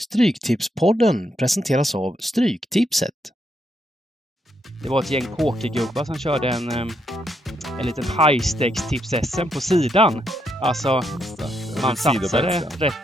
Stryktipspodden presenteras av Stryktipset. Det var ett gäng pokergubbar som körde en, en liten high stakes tips-SM på sidan. Alltså, man satsade rätt,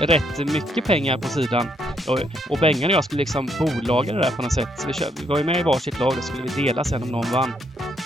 rätt mycket pengar på sidan. Och, och Bengan och jag skulle liksom bolaga det där på något sätt. Så vi, kör, vi var ju med i varsitt lag och skulle vi dela sen om någon vann.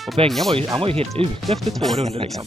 Och Bengan var ju, han var ju helt ute efter två runder liksom.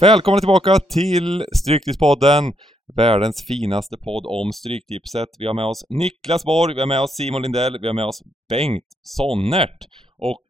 Välkomna tillbaka till Stryktipspodden! Världens finaste podd om Stryktipset. Vi har med oss Niklas Borg, vi har med oss Simon Lindell, vi har med oss Bengt Sonnert. Och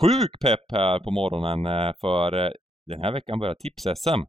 sjuk pepp här på morgonen eh, för eh, den här veckan börjar Tips-SM.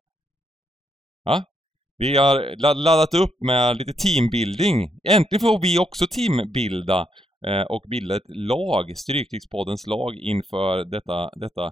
Ja? Vi har laddat upp med lite teambuilding. Äntligen får vi också teambilda eh, och bilda ett lag, Stryktipspoddens lag inför detta, detta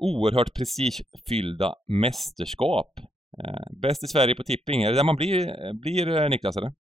oerhört prestigefyllda mästerskap. Eh, bäst i Sverige på tipping, är det där man blir, blir eh, Niklas eller?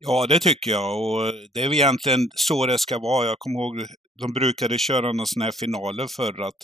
Ja, det tycker jag och det är väl egentligen så det ska vara. Jag kommer ihåg de brukade köra några sådana här finaler för att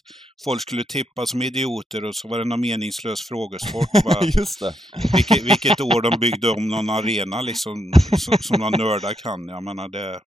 folk skulle tippa som idioter och så var det någon meningslös frågesport. Just det. Vilket, vilket, år de byggde om någon arena liksom, som, som några nördar kan. Jag menar, det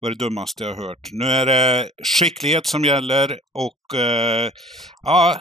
var det dummaste jag hört. Nu är det skicklighet som gäller och eh, ja,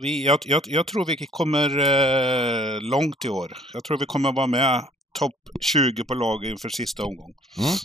vi, jag, jag, jag, tror vi kommer eh, långt i år. Jag tror vi kommer vara med topp 20 på lag inför sista omgång. Mm.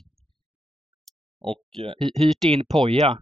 Och, eh, Hyrt in Poja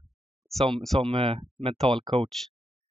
som, som eh, mental coach.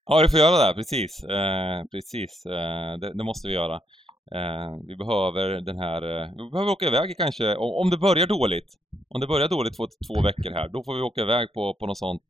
Ja, du får göra det, precis. Eh, precis, eh, det, det, måste vi göra. Eh, vi behöver den här, eh, vi behöver åka iväg kanske, om, om det börjar dåligt. Om det börjar dåligt två, två veckor här, då får vi åka iväg på, på något sånt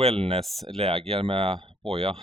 wellnessläger med Poja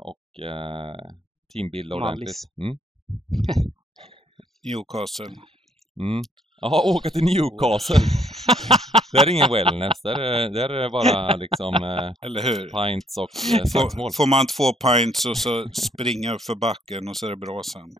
och eh, teambilda ordentligt. Mm. Newcastle. Mm. Jaha, åka till Newcastle. det är ingen wellness, där är, där är det bara liksom eh, Eller hur? pints och eh, slagsmål. Får, får man två pints och så springa för backen och så är det bra sen.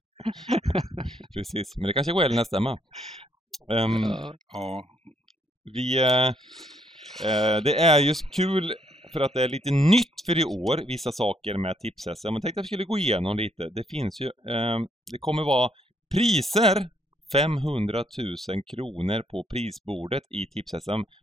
Precis, men det kanske är wellness där med. Um, ja. Vi... Eh, eh, det är just kul för att det är lite nytt för i år, vissa saker med tips Men tänkte att vi skulle gå igenom lite. Det finns ju, eh, det kommer vara priser 500 000 kronor på prisbordet i tips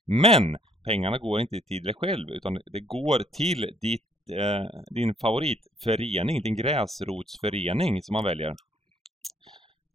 Men pengarna går inte till dig själv utan det går till ditt, eh, din favoritförening, din gräsrotsförening som man väljer.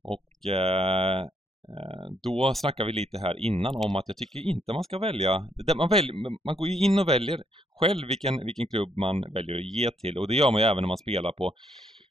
Och eh, Eh, då snackar vi lite här innan om att jag tycker inte man ska välja, man, väljer, man går ju in och väljer själv vilken, vilken klubb man väljer att ge till och det gör man ju även när man spelar på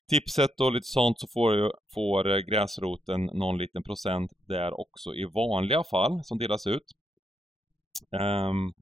tipset och lite sånt så får, får eh, gräsroten någon liten procent där också i vanliga fall som delas ut. Um,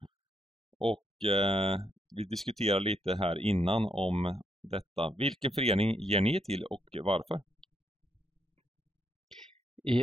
och uh, vi diskuterar lite här innan om detta. Vilken förening ger ni till och varför?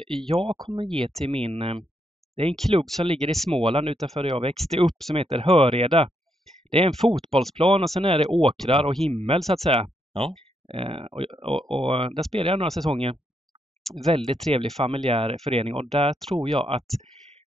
Jag kommer ge till min... Eh, det är en klubb som ligger i Småland utanför där jag växte upp som heter Höreda. Det är en fotbollsplan och sen är det åkrar och himmel så att säga. Ja. Eh, och, och, och, där spelade jag några säsonger. Väldigt trevlig familjär förening och där tror jag att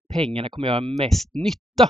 pengarna kommer göra mest nytta.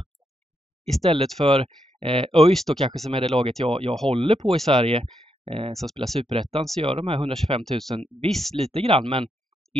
Istället för eh, ÖIS då kanske som är det laget jag, jag håller på i Sverige eh, som spelar Superettan så gör de här 125 000 viss lite grann men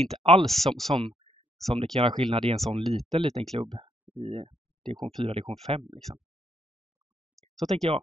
inte alls som, som, som det kan göra skillnad i en sån liten, liten klubb i division 4, division 5 liksom. Så tänker jag.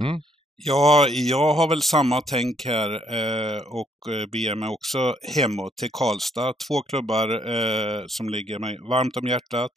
Mm. Ja, jag har väl samma tänk här eh, och eh, beger mig också hemåt till Karlstad. Två klubbar eh, som ligger mig varmt om hjärtat.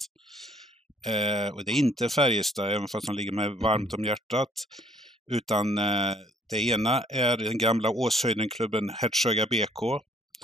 Eh, och det är inte Färjestad, även fast de ligger mig varmt om hjärtat. Utan eh, det ena är den gamla Åshöjdenklubben Hertsöga BK.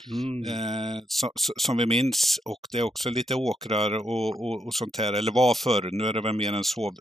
Mm. Eh, som, som, vi minns. Och det är också lite åkrar och, och, och sånt här. Eller var förr, nu är det väl mer en sov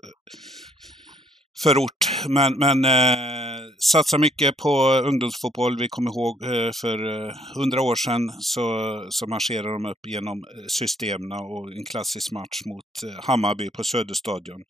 förort. Men, men eh, satsar mycket på ungdomsfotboll. Vi kommer ihåg eh, för eh, hundra år sedan så, så marscherade de upp genom eh, systemen och en klassisk match mot eh, Hammarby på Söderstadion.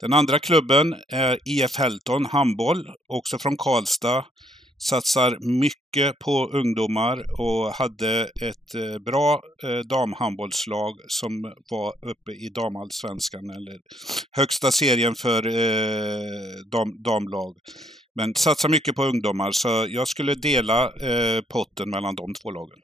Den andra klubben är IF Helton handboll, också från Karlstad satsar mycket på ungdomar och hade ett eh, bra eh, damhandbollslag som var uppe i damallsvenskan, eller högsta serien för eh, dam, damlag. Men satsar mycket på ungdomar, så jag skulle dela potten mellan de två lagen.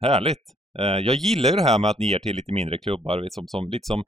Härligt! Jag gillar ju det här med att ni ger till lite mindre klubbar, liksom, som, lite, som,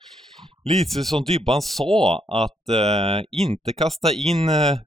lite som Dybban sa, att eh, inte kasta in eh,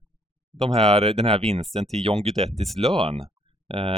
de här, den här vinsten till John Guidettis lön. Eh,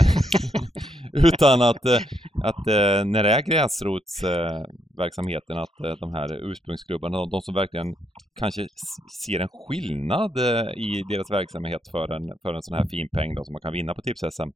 utan att, eh, att eh, när det är gräsrotsverksamheten, att de här ursprungsklubbarna, de som verkligen kanske ser en skillnad i deras verksamhet för en, för en sån här fin peng då, som man kan vinna på tips-SM.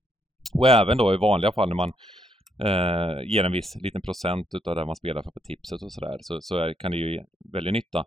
Och även då i vanliga fall när man eh, ger en viss liten procent utav det man spelar för på tipset och sådär, så, så är, kan det ju väldigt nytta.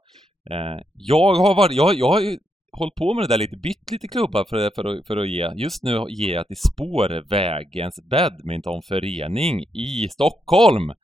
Eh, jag har varit, jag, jag har ju hållit på med det där lite, bytt lite klubbar för, för, att, för att ge. Just nu ger jag till Spårvägens badmintonförening i Stockholm!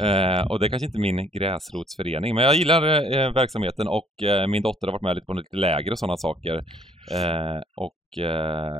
eh, och det är kanske inte min gräsrotsförening, men jag gillar eh, verksamheten och eh, min dotter har varit med lite på lite läger och sådana saker. Eh, och eh,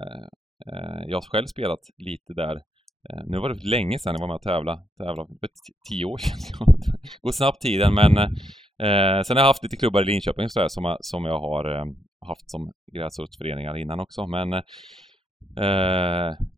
eh, jag har själv spelat lite där. Eh, nu var det länge sedan jag var med och tävla, tävla för tio år sedan. Går snabbt tiden, men eh, Eh, sen har jag haft lite klubbar i Linköping sådär, som, som jag har eh, haft som gräsrotsföreningar innan också, men eh,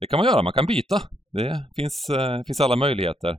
det kan man göra, man kan byta. Det finns, eh, finns alla möjligheter.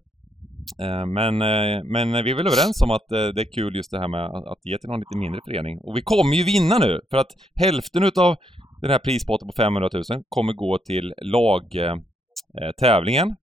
Eh, men, eh, men vi är väl överens om att eh, det är kul just det här med att, att ge till någon lite mindre förening. Och vi kommer ju vinna nu, för att hälften utav den här prispotten på 500 000 kommer gå till lagtävlingen eh,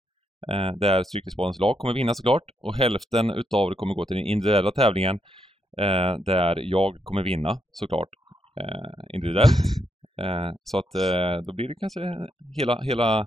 eh, där Stryktipspoddens lag kommer vinna såklart. Och hälften utav det kommer gå till den individuella tävlingen eh, där jag kommer vinna såklart eh, individuellt. Eh, så att eh, då blir det kanske hela, hela,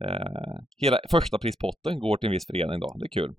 eh, hela första prispotten går till en viss förening då. Det är kul.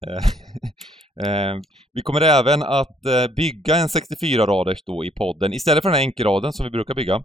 vi kommer även att bygga en 64-raders då i podden. Istället för den här enkelraden som vi brukar bygga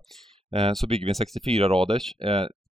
så bygger vi en 64-raders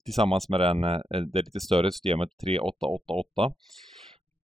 tillsammans med den, eh, det lite större systemet 3888.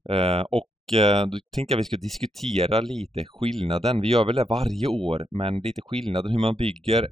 Eh, och eh, då tänkte jag vi ska diskutera lite skillnaden. Vi gör väl det varje år, men lite skillnaden hur man bygger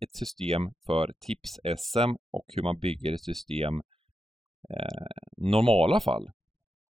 ett system för tips-SM och hur man bygger ett system eh, normala fall.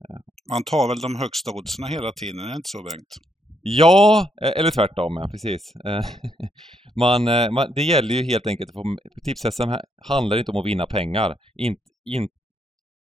Eh. Man tar väl de högsta oddsen hela tiden, är det inte så Bengt? Ja, eh, eller tvärtom, ja, precis. Eh, man, eh, man, det gäller ju helt enkelt, för tips-SM handlar inte om att vinna pengar. In, in,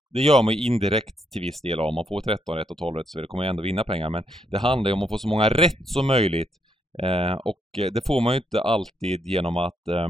det gör man ju indirekt till viss del om man får 13 rätt och 12 rätt så kommer man ändå vinna pengar. Men det handlar ju om att få så många rätt som möjligt. Eh, och det får man ju inte alltid genom att eh,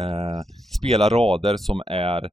eh, spela rader som är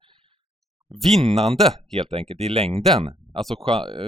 vinnande helt enkelt i längden. Alltså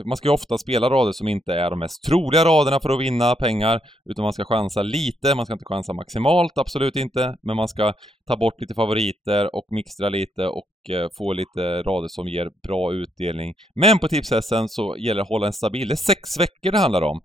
man ska ju ofta spela rader som inte är de mest troliga raderna för att vinna pengar, utan man ska chansa lite, man ska inte chansa maximalt, absolut inte, men man ska ta bort lite favoriter och mixtra lite och eh, få lite rader som ger bra utdelning. Men på tipshästen så gäller det att hålla en stabil, det är sex veckor det handlar om.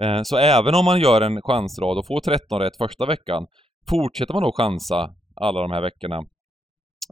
Eh, så även om man gör en chansrad och får 13 rätt första veckan, fortsätter man då chansa alla de här veckorna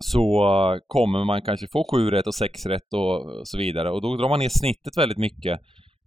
så kommer man kanske få 7 rätt och 6 rätt och så vidare och då drar man ner snittet väldigt mycket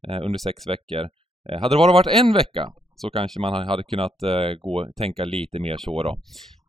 eh, under 6 veckor. Eh, hade det bara varit en vecka så kanske man hade kunnat eh, gå, tänka lite mer så då.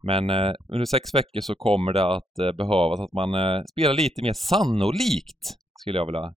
Men under 6 veckor så kommer det att behövas att man spelar lite mer sannolikt, skulle jag vilja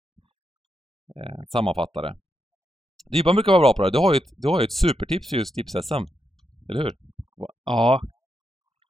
sammanfatta det. Dybban brukar vara bra på det. Du har ju ett, du har ju ett supertips för just tips-SM. Eller hur? Ja.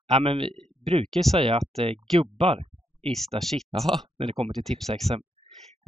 Ja men vi, brukar säga att eh, gubbar is the shit Aha. när det kommer till tipsexem.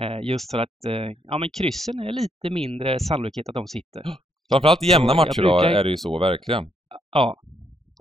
Eh, just för att eh, ja, men kryssen är lite mindre sannolikhet att de sitter. Framförallt i jämna matcher brukar... då är det ju så, verkligen. Ja,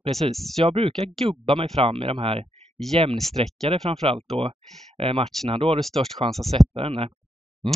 precis. Så jag brukar gubba mig fram i de här jämnsträckare framförallt då eh, matcherna. Då har du störst chans att sätta den. Mm.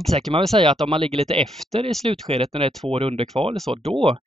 Sen kan man väl säga att om man ligger lite efter i slutskedet när det är två runder kvar eller så, då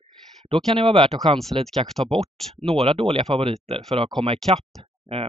då kan det vara värt att chansa lite, kanske ta bort några dåliga favoriter för att komma ikapp. Eh,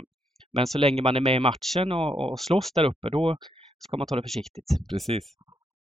men så länge man är med i matchen och, och slåss där uppe, då ska man ta det försiktigt. Precis.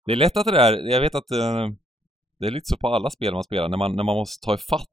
Det är lätt att det där, jag vet att eh, det är lite så på alla spel man spelar, när man, när man måste ta ifatt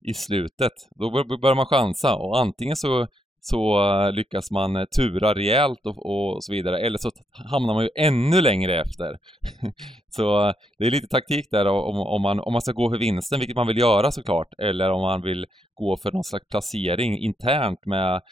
i slutet, då börjar man chansa och antingen så så lyckas man eh, tura rejält och, och, så vidare, eller så hamnar man ju ännu längre efter. så eh, det är lite taktik där om, om, man, om man ska gå för vinsten, vilket man vill göra såklart, eller om man vill gå för någon slags placering internt med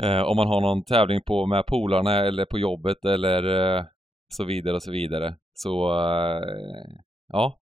eh, om man har någon tävling på med polarna eller på jobbet eller så vidare och så vidare. Så ja.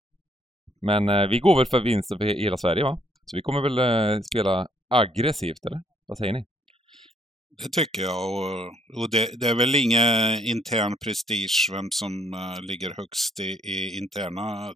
Men vi går väl för vinsten för hela Sverige va? Så vi kommer väl spela aggressivt eller? Vad säger ni? Det tycker jag. Och, och det, det, är väl ingen intern prestige vem som uh, ligger högst i, i interna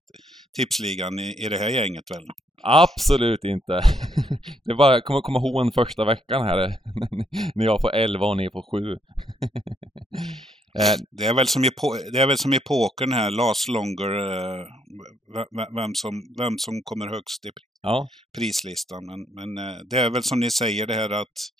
tipsligan i, i det här gänget väl? Absolut inte. Det bara kommer komma ihåg en första veckan här när jag får 11 och ni får 7. Eh, det är väl som i, det är väl som i pokern här, last longer, uh, vem, som, vem som kommer högst i ja. prislistan. Men, men det är väl som ni säger det här att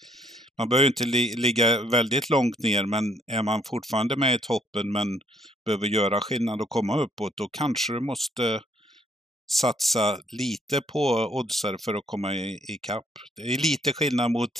man behöver inte li ligga väldigt långt ner, men är man fortfarande med i toppen men behöver göra skillnad och komma uppåt, då kanske du måste satsa lite på oddsar för att komma i, i kapp. Det är lite skillnad mot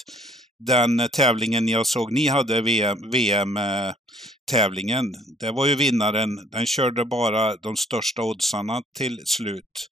den tävlingen jag såg ni hade, VM, VM eh, tävlingen. Det var ju vinnaren. Den körde bara de största oddsarna till slut.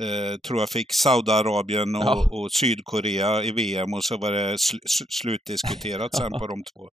Eh, tror jag fick Saudiarabien och, ja. och, Sydkorea i VM och så var det sl slutdiskuterat sen på de två,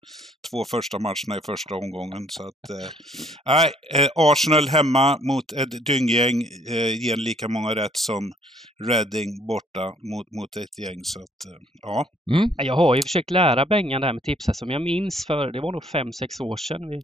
två första matcherna i första omgången. Så att, eh, eh, Arsenal hemma mot ett dynggäng eh, ger lika många rätt som Reading borta mot, mot ett gäng. Så att, eh, ja. Mm. Jag har ju försökt lära Bengan det här med tipset som jag minns för, det var nog fem sex år sedan. Vi,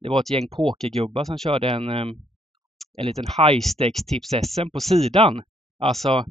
det var ett gäng pokergubbar som körde en, en liten high stakes tips-SM på sidan. Alltså,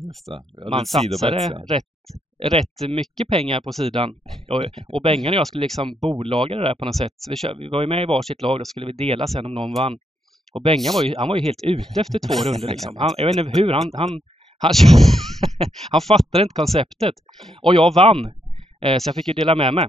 man satsade rätt, rätt mycket pengar på sidan. Och, och Bengan och jag skulle liksom bolaga det där på något sätt. Vi, kör, vi var ju med i varsitt lag, då skulle vi dela sen om någon vann. Och Bengan var ju, han var ju helt ute efter två runder liksom. Han, jag vet inte hur, han, han, han, han fattade inte konceptet. Och jag vann. Eh, så jag fick ju dela med mig.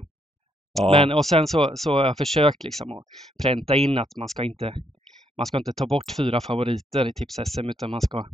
Ja. Men och sen så, så har jag försökt liksom att pränta in att man ska inte man ska inte ta bort fyra favoriter i tips-SM utan man ska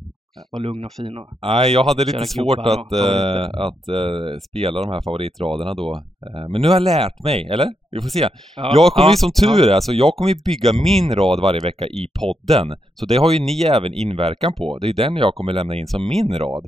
vara lugn och fin och Nej, jag hade lite svårt att, äh, att äh, spela de här favoritraderna då. Äh, men nu har jag lärt mig, eller? Vi får se. Ja, jag kommer ja, ju som tur ja. är, så jag kommer ju bygga min rad varje vecka i podden. Så det har ju ni även inverkan på. Det är den jag kommer lämna in som min rad.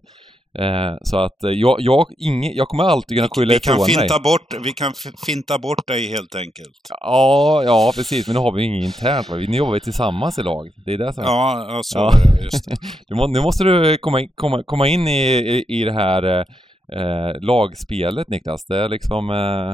Eh, så att eh, jag, jag, ingen, jag kommer alltid kunna skylla ifrån kan finta mig. Bort, vi kan finta bort dig helt enkelt. Ja, ja precis. Men nu har vi inget internt. Nu jobbar vi tillsammans i lag. Det är det som... Ja, ja så ja. är det. Just det. nu måste du komma in, komma, komma in i, i, i det här eh, lagspelet Niklas. Det är liksom... Eh,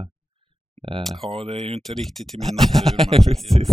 eh... Ja, det är ju inte riktigt i min natur. precis.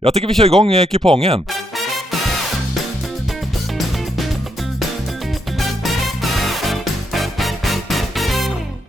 jag tycker vi kör igång eh, kupongen.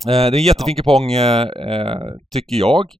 Det är en jättefin ja. kupong, eh, eh, tycker jag.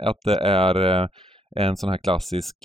att det är en sån här klassisk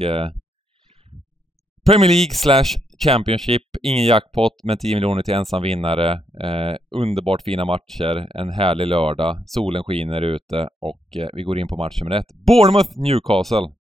Premier League slash Championship, ingen jackpot, men 10 miljoner till ensam vinnare. Eh, underbart fina matcher, en härlig lördag, solen skiner ute och eh, vi går in på match nummer ett. Bournemouth-Newcastle.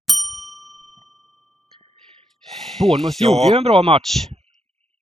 Bournemouth ja. gjorde ju en bra match,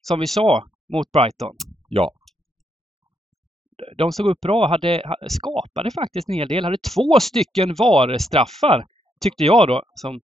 som vi sa, mot Brighton. Ja de såg upp bra, hade, skapade faktiskt en hel del. Hade två stycken VAR-straffar, tyckte jag då, som,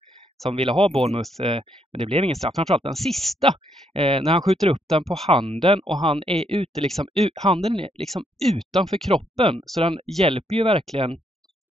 som ville ha Bournemouth. Eh, men det blev ingen straff. Framförallt den sista, eh, när han skjuter upp den på handen och han är ute liksom, handen är liksom utanför kroppen. Så den hjälper ju verkligen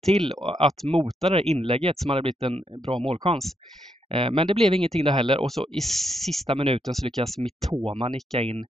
till att mota det inlägget som hade blivit en bra målchans. Eh, men det blev ingenting där heller och så i sista minuten så lyckas Mitoma nicka in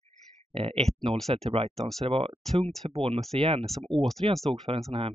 1-0 eh, sett till Brighton. Så det var tungt för Bournemouth igen, som återigen stod för en sån här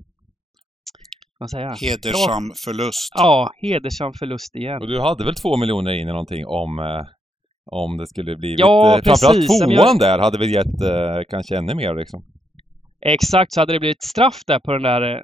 vad säger jag? Hedersam Bra. förlust. Ja, hedersam förlust igen. Och du hade väl två miljoner in i någonting om, eh, om det skulle bli ja, eh, precis. Framförallt tvåan jag... där hade väl gett eh, kanske ännu mer liksom. Exakt, så hade det blivit straff där på den där eh,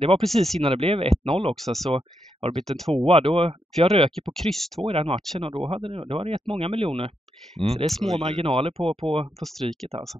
det var precis innan det blev 1-0 också så har det blivit en tvåa då, för jag röker på kryss 2 i den matchen och då hade det, då hade det gett många miljoner. Mm. Så det är små marginaler på, på, på stryket alltså.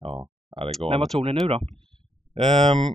Ja, det galet. Men vad tror ni nu då? Um,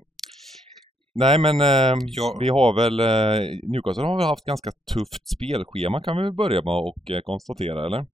nej men uh, ja. vi har väl, uh, Newcastle har väl haft ganska tufft spelschema kan vi väl börja med och uh, konstatera eller?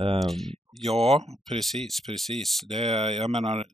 Um... Ja, precis, precis. Det jag menar,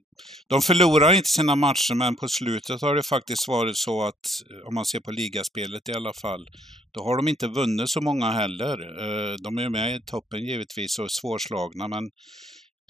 de förlorar inte sina matcher, men på slutet har det faktiskt varit så att, om man ser på ligaspelet i alla fall, då har de inte vunnit så många heller. Eh, de är med i toppen givetvis och svårslagna, men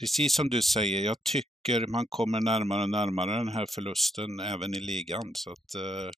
precis som du säger, jag tycker man kommer närmare och närmare den här förlusten även i ligan. Så att, eh,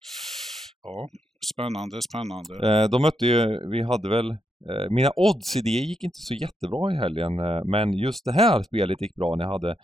ja, spännande, spännande. Eh, de mötte ju, vi hade väl, Eh, mina odds i det gick inte så jättebra i helgen, eh, men just det här spelet gick bra när jag hade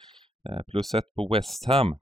eh, plus ett på West Ham.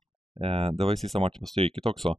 Det var ju sista matchen på Stryket också.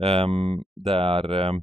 Ehm, där ehm,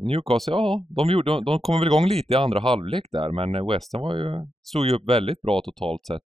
Newcastle, ja, de, gjorde, de kom väl igång lite i andra halvlek där, men West Ham var ju, stod ju upp väldigt bra totalt sett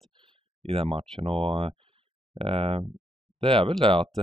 i den matchen och det är väl det att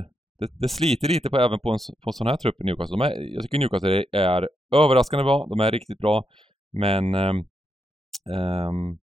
det, det, sliter lite på även på en, på en sån här trupp i Newcastle. De är, jag tycker Newcastle är överraskande bra, de är riktigt bra, men um,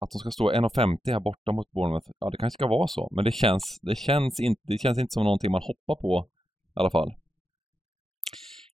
att de ska stå 1,50 här borta mot Bournemouth, ja det kanske ska vara så, men det känns, det känns inte, det känns inte som någonting man hoppar på i alla fall.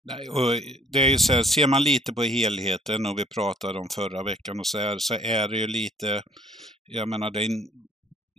Nej, och det är ju så här, ser man lite på helheten och vi pratade om förra veckan och så här, så är det ju lite, jag menar det är en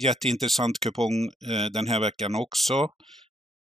jätteintressant kupong eh, den här veckan också.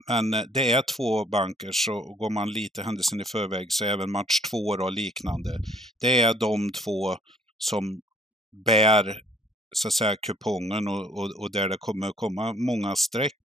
Men eh, det är två banker, så går man lite händelsen i förväg så även match två och liknande. Det är de två som bär så att säga kupongen och, och, och där det kommer komma många streck.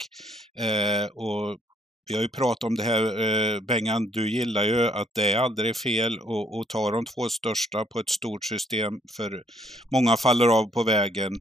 Eh, och vi har ju pratat om det här, eh, Bengan, du gillar ju att det är aldrig fel att ta de två största på ett stort system, för många faller av på vägen.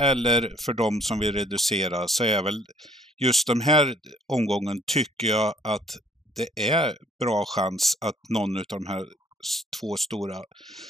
Eller för de som vill reducera, så är väl just den här omgången tycker jag att det är bra chans att någon av de här två stora,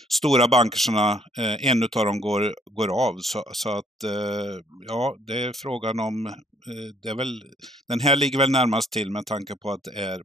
stora bankerna, eh, en av dem går, går av. Så, så att, eh, ja, det är frågan om, eh, det är väl, den här ligger väl närmast till med tanke på att det är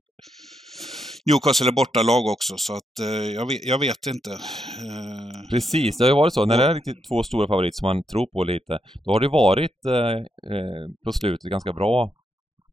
Newcastle är bortalag också, så att eh, jag, vet, jag, vet, inte. Eh, Eh, Precis, det har ju varit så. När det är två stora favoriter som man tror på lite, då har det varit eh, på slutet ganska bra.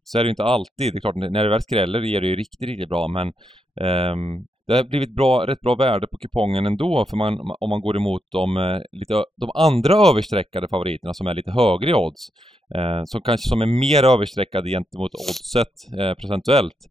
Så är det ju inte alltid. Det är klart, när det väl skräller ger det ju riktigt, riktigt bra, men um, det har blivit bra, rätt bra värde på kupongen ändå för man, om man går emot de, eh, lite, de andra överstreckade favoriterna som är lite högre i odds. Eh, som kanske som är mer överstreckade gentemot oddset eh, procentuellt.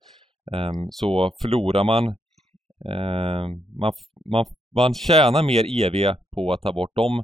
Eh, så förlorar man, eh, man, man, man tjänar mer EV på att ta bort de,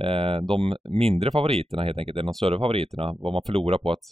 eh, de mindre favoriterna helt enkelt, än de större favoriterna. Vad man förlorar på att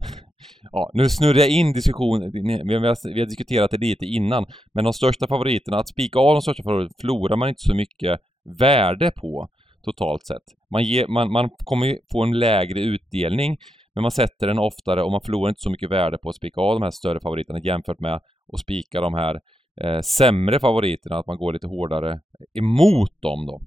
ja, nu snurrar jag in diskussionen, vi har, vi har diskuterat det lite innan, men de största favoriterna, att spika av de största favoriterna förlorar man inte så mycket värde på totalt sett. Man, ger, man, man kommer ju få en lägre utdelning, men man sätter den oftare och man förlorar inte så mycket värde på att spika av de här större favoriterna jämfört med att spika de här eh, sämre favoriterna, att man går lite hårdare emot dem då.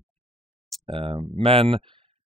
Eh, men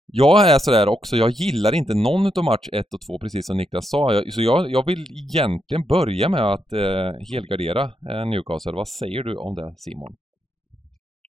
jag är sådär också, jag gillar inte någon av match 1 och 2 precis som Niklas sa. Så jag, jag vill egentligen börja med att eh, helgardera eh, Newcastle. Vad säger du om det Simon?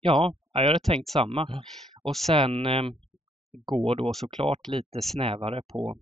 Ja, jag hade tänkt samma. Och sen eh, gå då såklart lite snävare på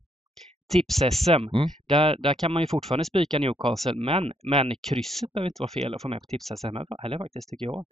tips-SM. Mm. Där, där kan man ju fortfarande spika Newcastle, men, men krysset behöver inte vara fel att få med på tips-SM heller faktiskt, tycker jag.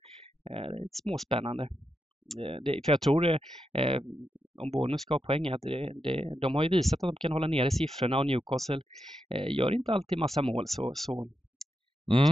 Eh, det är lite småspännande. Det, för jag tror, det, eh, om Bournemouth ska ha poäng, att det, det, de har ju visat att de kan hålla nere siffrorna och Newcastle eh, gör inte alltid massa mål så, så mm.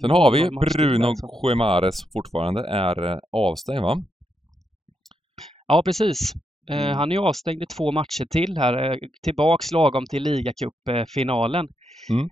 Sen har vi Bruno Guimares fortfarande är avstängd va? Ja precis. Eh, mm. Han är ju avstängd i två matcher till här, tillbaks lagom till ligacupfinalen. Mm.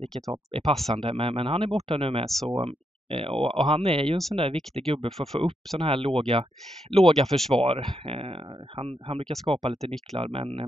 vilket är passande, men, men han är borta nu med så Eh, och, och, han är ju en sån där viktig gubbe för att få upp sådana här låga, låga försvar. Eh, han, han brukar skapa lite nycklar men eh,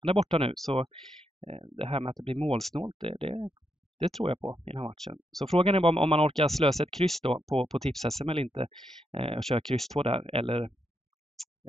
han är borta nu så det här med att det blir målsnålt, det, det, det tror jag på i den här matchen. Så frågan är bara om man orkar slösa ett kryss då på, på tips-SM eller inte och köra kryss 2 där eller,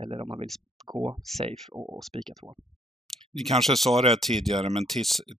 eller om man vill gå safe och, och spika 2. Ni kanske sa det tidigare, men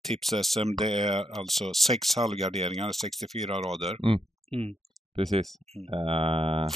tips-SM det är alltså sex halvgarderingar, 64 rader. Mm. Mm. Precis. Uh,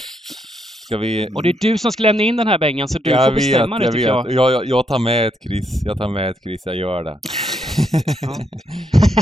ska vi... Och det är du som ska lämna in den här bängen, så du jag får bestämma vet, det tycker jag. jag. jag. Jag tar med ett kryss, jag tar med ett kryss, jag gör det.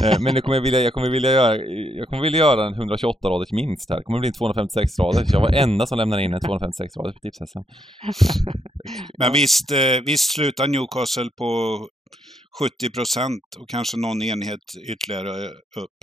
Eh, men nu kommer jag vilja, jag kommer vilja göra, jag kommer vilja göra en 128 raders minst här. Det kommer bli en 256 rader. Jag var enda som lämnar in en 256 rader för tips Men visst, eh, visst slutar Newcastle på 70 procent och kanske någon enhet ytterligare upp.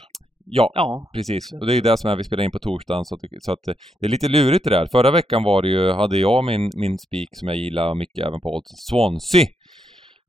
Ja, ja, precis. Och det är det som är, vi spelar in på torsdagen så att, så att det är lite lurigt det där. Förra veckan var det ju, hade jag min, min spik som jag gillar mycket även på Old Swansea.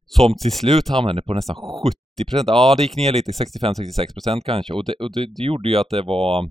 Som till slut hamnade på nästan 70%. Ja, det gick ner lite, 65-66% kanske. Och, det, och det, det, gjorde ju att det var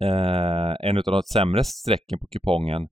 eh, en av de sämre strecken på kupongen.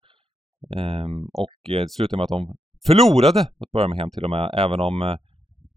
Ehm, eh, och det slutade med att de förlorade mot Birmingham till och med, även om eh,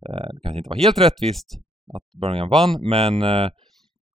eh det kanske inte var helt rättvist att Birmingham vann, men eh,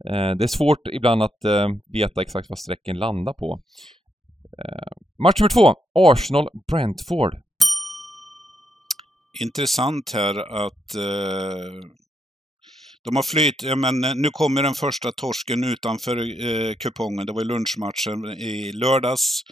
eh, det är svårt ibland att eh, veta exakt vad strecken landar på. Eh, match nummer två, Arsenal-Brentford. Intressant här att eh, de har flytt, ja, men eh, nu kommer den första torsken utanför eh, kupongen. Det var lunchmatchen i lördags.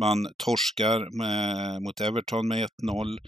Man torskar med, mot Everton med 1-0.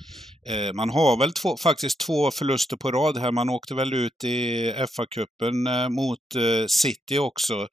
Eh, man har väl två, faktiskt två förluster på rad här. Man åkte väl ut i FA-cupen eh, mot eh, City också.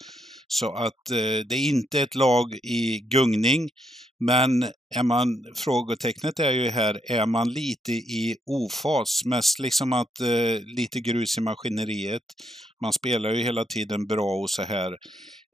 Så att eh, det är inte ett lag i gungning. Men är man, frågetecknet är ju här, är man lite i ofas? Mest liksom att eh, lite grus i maskineriet. Man spelar ju hela tiden bra och så här.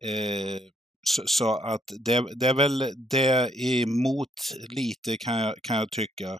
Eh, så, så, att det, det, är väl det emot lite kan jag, kan jag tycka.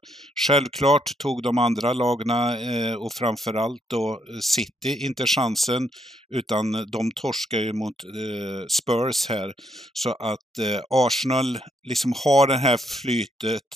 Självklart tog de andra lagna eh, och framförallt då City inte chansen utan de torskar ju mot eh, Spurs här. Så att eh, Arsenal liksom har det här flytet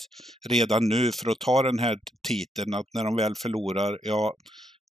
redan nu för att ta den här titeln. Att när de väl förlorar, ja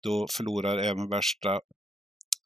då förlorar även värsta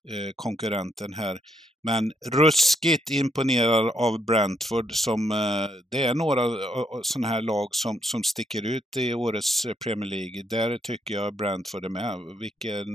eh, konkurrenten här. Men ruskigt imponerad av Brentford som, eh, det är några eh, eh, sådana här lag som, som sticker ut i årets Premier League. Där tycker jag Brentford är med. Vilken,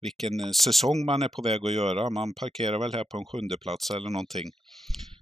vilken säsong man är på väg att göra. Man parkerar väl här på en sjunde plats eller någonting.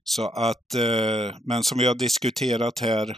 Så att, men som vi har diskuterat här,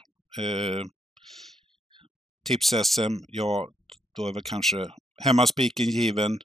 tips-SM, ja, då är väl kanske hemmaspiken given.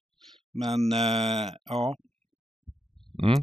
Men ja, Mm.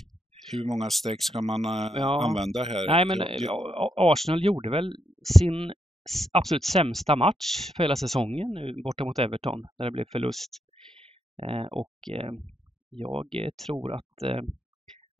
Hur många streck ska man äh, ja. använda här? Nej, men ja. Arsenal gjorde väl sin absolut sämsta match för hela säsongen borta mot Everton, där det blev förlust. Eh, och eh, jag tror att eh,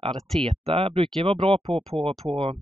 Arteta brukar vara bra på, på, på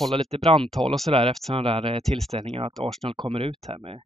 hålla lite brandtal och sådär efter sådana där tillställningar, att Arsenal kommer ut här med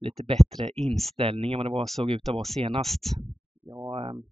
lite bättre inställning än vad det var, såg ut att vara senast. Jag,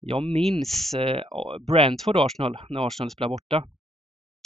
jag minns eh, Brentford Brentford Arsenal när Arsenal spelade borta.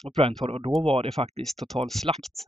Och Brentford och då var det faktiskt total slakt.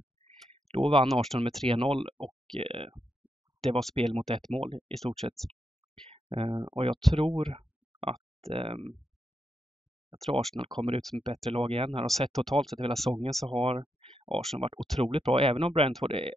Då vann Arsenal med 3-0 och eh, det var spel mot ett mål i stort sett. Eh, och jag tror att ehm, jag tror Arsenal kommer ut som ett bättre lag igen här och sett totalt sett hela säsongen så har Arsenal varit otroligt bra. Även om Brentford är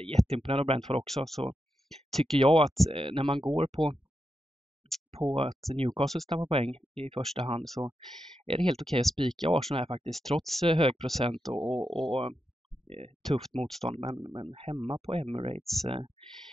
jätteimponerad av Brentford också så tycker jag att när man går på på att Newcastle tappar poäng i första hand så är det helt okej okay att spika Arsenal här faktiskt trots eh, hög procent och, och, och eh, tufft motstånd. Men, men hemma på Emirates eh,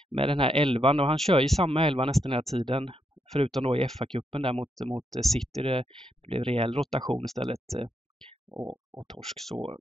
med den här elvan och han kör ju samma elva nästan hela tiden. Förutom då i FA-cupen där mot, mot City. Det blev rejäl rotation istället och, och torsk. Så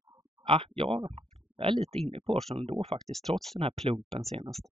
ah, ja, jag är lite inne på Arsenal ändå faktiskt, trots den här plumpen senast.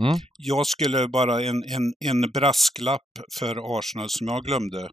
Mm. Jag skulle bara en, en, en brasklapp för Arsenal som jag glömde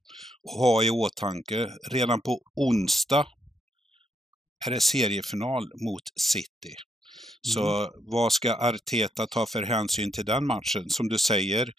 ha i åtanke. Redan på onsdag är det seriefinal mot City. Så mm. vad ska Arteta ta för hänsyn till den matchen? Som du säger,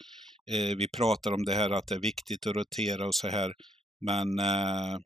eh, vi pratar om det här att det är viktigt att rotera och så här. Men eh,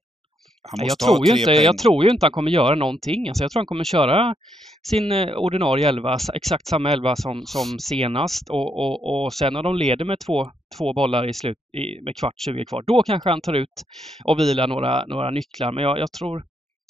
jag, tror ju inte, jag tror ju inte han kommer göra någonting. Alltså jag tror han kommer köra sin eh, ordinarie elva, exakt samma elva som, som senast. Och, och, och sen när de leder med två, två bollar i slut, i, med kvart 20 kvar, då kanske han tar ut och vilar några, några nycklar. Men jag, jag tror,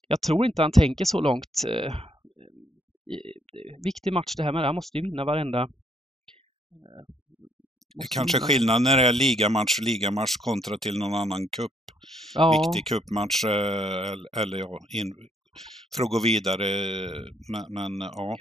jag tror inte han tänker så långt. Eh, viktig match det här med. Han måste ju vinna varenda eh, det kanske är skillnad när det är ligamatch, ligamatch kontra till någon annan cup. Ja. Viktig cupmatch eller ja, in, för att gå vidare. Men, men ja.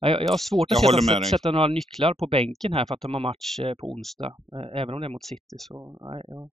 Jag, jag har svårt att jag sätta, sätta några nycklar på bänken här för att de har match eh, på onsdag. Eh, även om det är mot City så jag,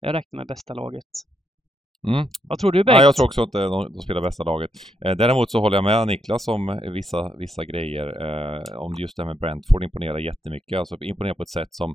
jag räknar med bästa laget. Mm. Vad tror du Bengt? Ja, jag tror också att de, de spelar bästa laget. Eh, däremot så håller jag med Niklas om vissa, vissa grejer. Eh, om just det här med Brentford imponerar jättemycket. Alltså imponerar på ett sätt som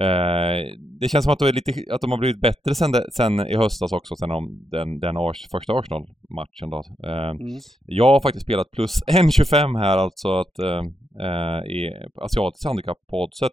Eh, det känns som att de, är lite, att de har blivit bättre sen, de, sen i höstas också, sen om den, den Ars, första Arsenal-matchen då. Eh, mm. Jag har faktiskt spelat plus 1,25 här alltså att, eh, eh i asiatiskt handikapp på oddset.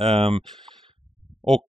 Um, och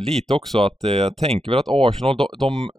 lite också att jag tänker väl att Arsenal, de, de,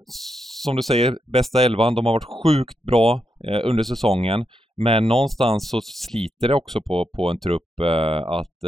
som du säger, bästa elvan, de har varit sjukt bra under säsongen. Men någonstans så sliter det också på, på en trupp att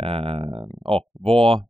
eh, ja, var,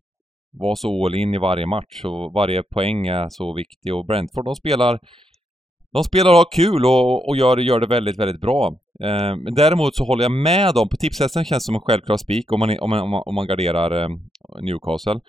var så all in i varje match och varje poäng är så viktig och Brentford de spelar de spelar och har kul och, och gör, gör det väldigt, väldigt bra. Eh, men däremot så håller jag med dem. På tipshästen känns det som en självklar spik om man, om man, om man garderar eh, Newcastle.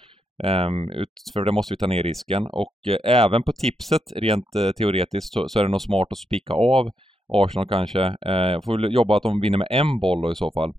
Eh, ut, för det måste vi ta ner risken. Och eh, även på tipset, rent eh, teoretiskt, så, så, är det nog smart att spika av Arsenal kanske. Eh, får jobba att de vinner med en boll då i så fall.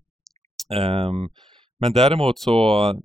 Um, men däremot så,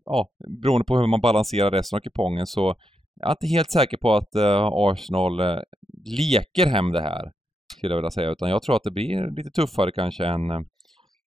ja, beroende på hur man balanserar resten av kupongen så jag är inte helt säker på att uh, Arsenal uh, leker hem det här, skulle jag vilja säga, utan jag tror att det blir lite tuffare kanske än, uh,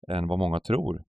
än vad många tror.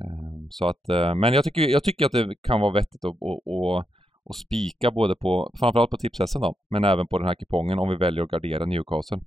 Ehm, så att, men jag tycker, jag tycker att det kan vara vettigt att, att, att, att spika både på, framförallt på tipshästen då, men även på den här kupongen om vi väljer att gardera Newcastle.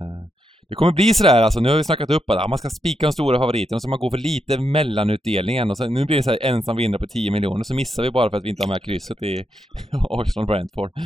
Ehm, det kommer bli sådär alltså, nu har vi snackat upp att man ska spika de stora favoriterna och så man går för lite mellanutdelningen och sen, nu blir det såhär ensam vinnare på 10 miljoner så missar vi bara för att vi inte har med krysset i Arsenal Brentford. uh,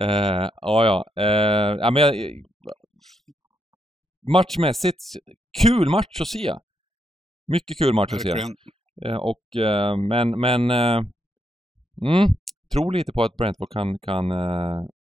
ja, ja. Uh, ja men jag, Matchmässigt, kul match att se. Mycket kul match att se. Uh, och, men, men... Mm, tror lite på att Brentford kan, kan,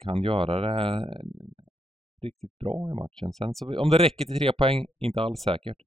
kan göra det riktigt bra i matchen. Sen så, om det räcker till tre poäng, inte alls säkert.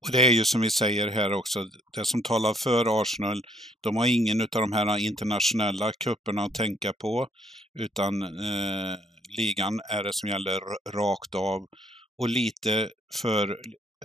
Och det är ju som vi säger här också, det som talar för Arsenal, de har ingen av de här internationella kupperna att tänka på, utan eh, ligan är det som gäller rakt av. Och lite för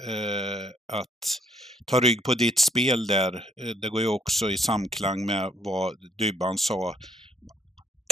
eh, att ta rygg på ditt spel där, eh, det går ju också i samklang med vad Dybban sa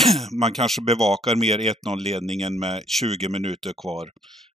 man kanske bevakar mer 1-0-ledningen med 20 minuter kvar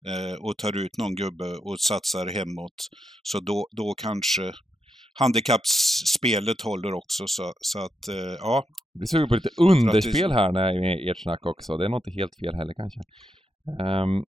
eh, och tar ut någon gubbe och satsar hemåt. Så då, då kanske handikappsspelet håller också. Så, så att, eh, ja. Vi suger på lite underspel det... här med ert snack också. Det är nog inte helt fel heller kanske. Um,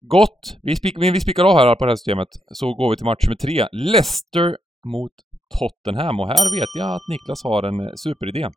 gott! Vi, spik vi spikar av här på det här systemet. Så går vi till match nummer tre. Leicester mot Tottenham. Och här vet jag att Niklas har en superidé.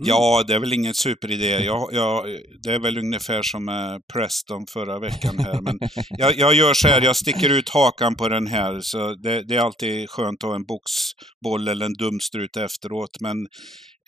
Mm. Ja, det är väl ingen superidé. Jag, jag, det är väl ungefär som med Preston förra veckan här. Men jag, jag, gör så här, jag sticker ut hakan på den här. Så det, det är alltid skönt att ha en boxboll eller en dumstrut efteråt. Men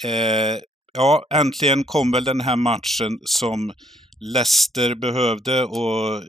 eh, ja, äntligen kom väl den här matchen som Leicester behövde och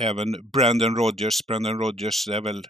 även Brandon Rogers. Brandon Rogers är väl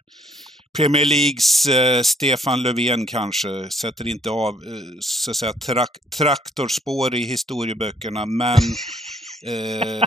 Premier Leagues eh, Stefan Löfven kanske sätter inte av eh, så att säga, trak traktorspår i historieböckerna, men eh,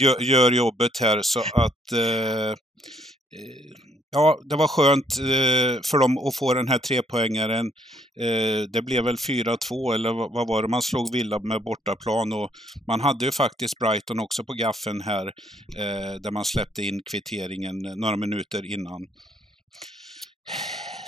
gör, gör, jobbet här så att eh, eh, Ja, det var skönt eh, för dem att få den här trepoängaren. det blev väl 4-2 eller vad var det? Man slog Villa med bortaplan och man hade ju faktiskt Brighton också på gaffen här där man släppte in kvitteringen några minuter innan.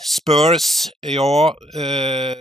Spurs, ja. Eh,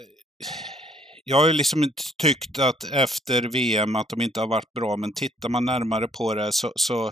jag har ju liksom inte tyckt att efter VM att de inte har varit bra, men tittar man närmare på det så, så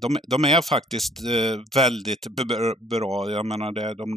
de, de är faktiskt eh, väldigt bra. Jag menar det, de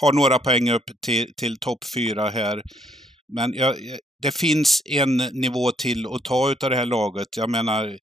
har några poäng upp till, till topp fyra här. Men jag, det finns en nivå till att ta utav det här laget. Jag menar,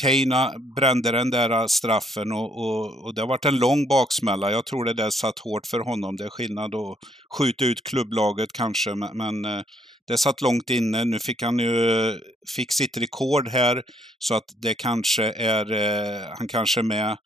Keina brände den där straffen och, och, och, det har varit en lång baksmälla. Jag tror det där satt hårt för honom. Det är skillnad att skjuta ut klubblaget kanske, men, men eh, det satt långt inne. Nu fick han ju fick sitt rekord här, så att det kanske är, eh, han kanske är med.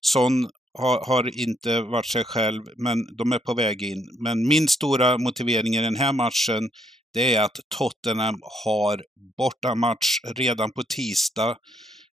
Son har, har, inte varit sig själv, men de är på väg in. Men min stora motivering i den här matchen, det är att Tottenham har bortamatch redan på tisdag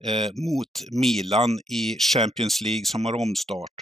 eh, mot Milan i Champions League som har omstart.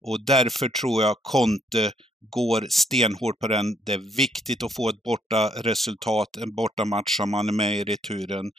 Och därför tror jag Conte går stenhårt på den. Det är viktigt att få ett borta resultat, en bortamatch som man är med i returen.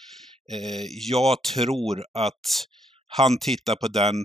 Eh, jag tror att han tittar på den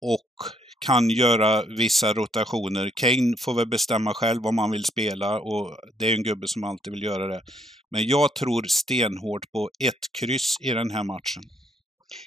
och kan göra vissa rotationer. Kane får väl bestämma själv om han vill spela och det är en gubbe som alltid vill göra det. Men jag tror stenhårt på ett kryss i den här matchen.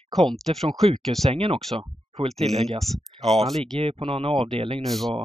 Conte från sjukhussängen också, får väl mm. tilläggas. Mm. Ja. Han ligger på någon avdelning nu och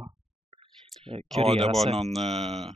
eh, kurerar Ja, det var sig. någon... Eh,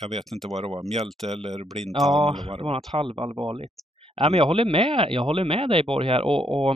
jag vet inte vad det var, mjälte eller blindtarm ja, eller vad det var. det var något halvallvarligt. Nej, men jag håller med. Jag håller med dig Borg här och, och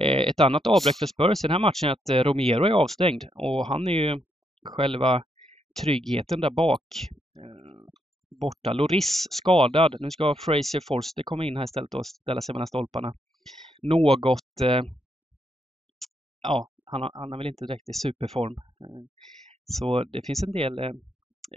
eh, ett annat avbräck för Spurs i den här matchen är att eh, Romero är avstängd och han är ju själva tryggheten där bak. Borta. Loris skadad. Nu ska Fraser Forster komma in här istället och ställa sig mellan stolparna. Något... Eh, ja, han, han är väl inte direkt i superform. Eh, så det finns en del eh,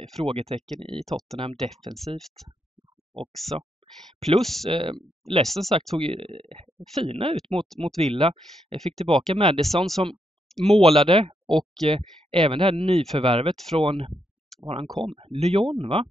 frågetecken i Tottenham defensivt också. Plus eh, Leicester sagt såg ju eh, fina ut mot, mot Villa. Jag fick tillbaka Madison som målade och eh, även det här nyförvärvet från var han kom, Lyon va?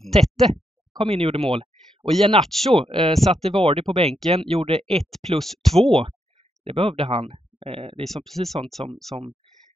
Mm. Tette kom in och gjorde mål. Och Ianacho eh, satte Vardy på bänken, gjorde 1 plus 2. Det behövde han. Eh, det är som, precis sånt som, som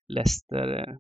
Leicester... Eh,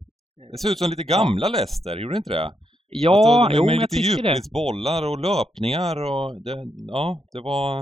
det ser ut som lite gamla ja. Leicester, gjorde det inte det? Ja, alltså, jo, men jag tycker det. Lite bollar och löpningar och det, ja, det var...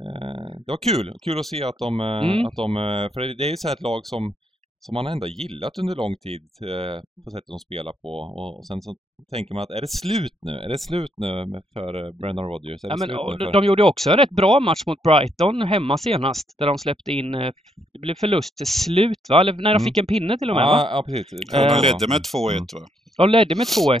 Eh, det var kul. Kul att se att de, eh, mm. att de eh, för det är ju så här ett lag som som man ändå gillat under lång tid eh, på sättet de spelar på. Och, och, sen så tänker man att är det slut nu? Är det slut nu för eh, Brendan Rodgers? ja, men, för... De gjorde också en rätt bra match mot Brighton hemma senast. Där de släppte in, eh, det blev förlust till slut va? Eller när de mm. fick en pinne till och med ja, va? Ja, precis. Ja, de ledde med 2-1 mm. va? De ledde med 2-1,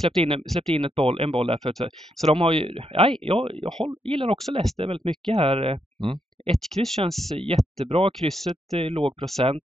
släppte in, släppte in ett boll, en boll där för, för Så de har ju, nej, jag, jag håll, gillar också Leicester väldigt mycket här. Mm. Ett kryss känns jättebra, krysset är låg procent.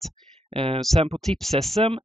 Eh, sen på tips-SM,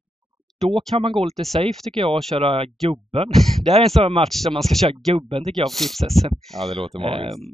då kan man gå lite safe tycker jag och köra gubben. det här är en sån match som man ska köra gubben tycker jag på tips-SM. Ja, det låter magiskt. Eh,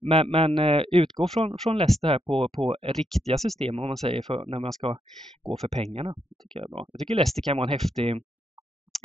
men, men uh, utgå från, från Leicester här på, på riktiga system om man säger för, när man ska gå för pengarna. Tycker jag, är bra. jag tycker Leicester kan vara en häftig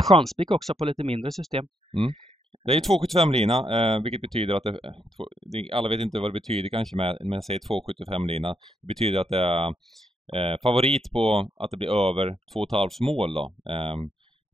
chanspik också på lite mindre system. Mm. Det är 2,75 lina, eh, vilket betyder att det, alla vet inte vad det betyder kanske med, men säger 2,75 lina. Det betyder att det är Eh, favorit på att det blir över 2,5 mål då. Eh,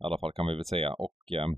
I alla fall kan vi väl säga. Och ehm,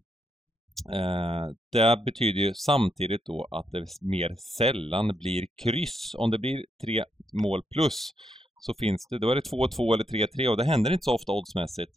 eh, det betyder ju samtidigt då att det mer sällan blir kryss. Om det blir tre mål plus så finns det, då är det 2-2 eller 3-3 och det händer inte så ofta oddsmässigt.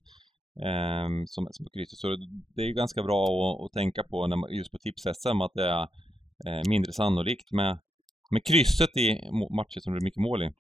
Eh, som, som på krysset. Så det är ju ganska bra att, att tänka på när man, just på tips-SM att det är eh, mindre sannolikt med, med krysset i matcher som det är mycket mål i.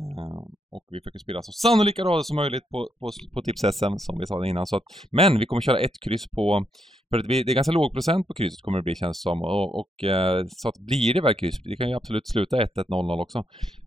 Eh, och vi försöker spela så sannolika rader som möjligt på, på, på tips-SM som vi sa innan. Så att, men vi kommer köra ett kryss på... För att vi, det är ganska låg procent på krysset kommer det bli känns det som. Och, och eh, så att blir det väl kryss, det kan ju absolut sluta 1-1, 0-0 också.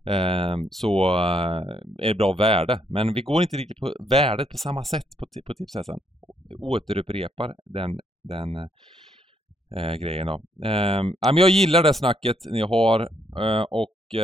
Eh, så är det bra värde. Men vi går inte riktigt på värdet på samma sätt på, på tips-SM. Återupprepar den, den grejen då. Eh, men jag gillar det snacket ni har och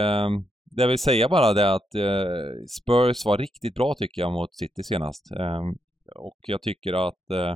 det vill säga bara det att eh, Spurs var riktigt bra tycker jag mot City senast. Eh, och jag tycker att eh,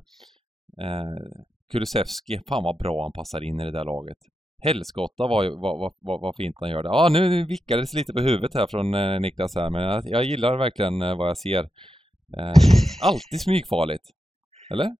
eh, Kulusevski, fan vad bra han passar in i det där laget. Helskotta vad, vad, vad, vad fint han gör det. Ja, nu vickades lite på huvudet här från eh, Niklas här, men jag, jag gillar verkligen eh, vad jag ser. Eh, alltid smygfarligt. Eller?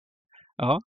Ja,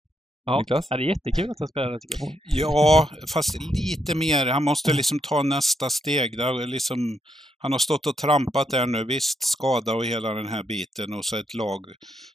Ja, Niklas? Ja, det är jättekul att han spelar det tycker jag. Ja, fast lite mer. Han måste liksom ta nästa steg. Där liksom, han har stått och trampat där nu. Visst, skada och hela den här biten. Och så ett lag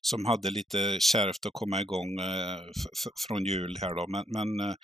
som hade lite kärvt att komma igång eh, från jul här då. Men, men eh,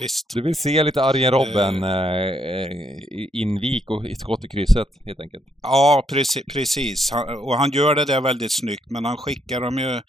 Visst. Du vill se lite Arjen Robben eh, eh invik och skott i krysset helt enkelt? Ja, precis. precis. Han, och han gör det där väldigt snyggt, men han skickar dem ju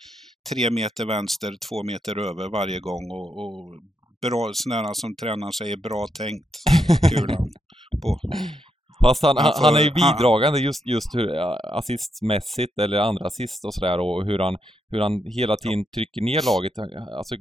tre meter vänster, två meter över varje gång och, och bra, sådana som tränaren säger, bra tänkt, kulan. på. Fast han, han, får, han är ju bidragande just, just hur, assistmässigt eller andra assist och sådär och hur han, hur han hela tiden trycker ner laget. Alltså,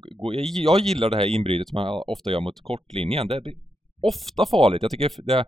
jag gillar det här inbrytet som han ofta gör mot kortlinjen. Det är ofta farligt. Jag tycker det,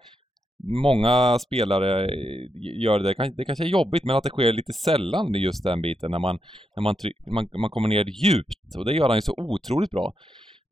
många spelare gör det. Det kanske är jobbigt, men att det sker lite sällan just den biten när man, när man, man, man kommer ner djupt. Och det gör han ju så otroligt bra.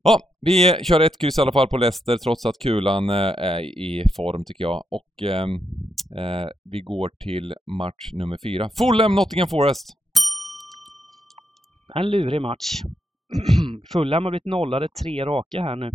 Ja, vi kör ett kryss i alla fall på Leicester trots att kulan eh, är i form tycker jag. Och ehm, eh, vi går till match nummer fyra. Fulham Nottingham Forest. En lurig match. Fulham har blivit nollade tre raka här nu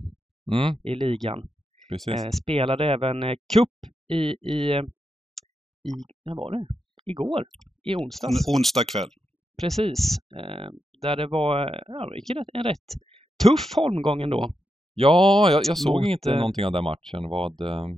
mm. i ligan. Eh, spelade även eh, cup i, i, i, när var det? Igår? I onsdags? Onsdag kväll. Precis. Eh, där det var ja, en rätt tuff holmgång ändå. Ja, jag, jag såg mot, inte någonting av den matchen. Vad... Eh,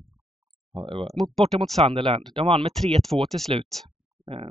mot, borta mot Sunderland. De vann med 3-2 till slut. Eh.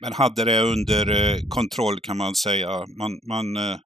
Men hade det under eh, kontroll kan man säga. Man, man, eh,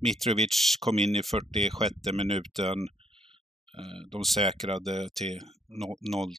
Mitrovic kom in i 46 minuten. Eh, de säkrade till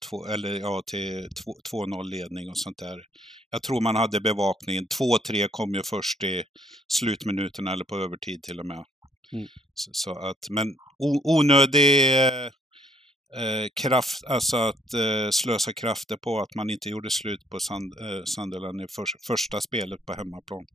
0-2, eller ja, till 2-0 ledning och sånt där. Jag tror man hade bevakningen. 2-3 kom ju först i slutminuterna eller på övertid till och med. Mm. Så, så, att, men onödig eh, kraft, alltså att eh, slösa krafter på att man inte gjorde slut på Sand, eh, Sunderland i för, första spelet på hemmaplan.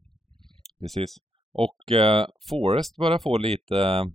Precis. Och eh, Forest börjar få lite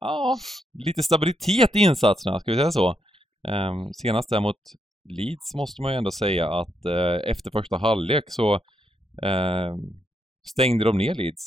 ja, lite stabilitet i insatserna, ska vi säga så. Eh, senast där mot Leeds måste man ju ändå säga att eh, efter första halvlek så eh, stängde de ner Leeds.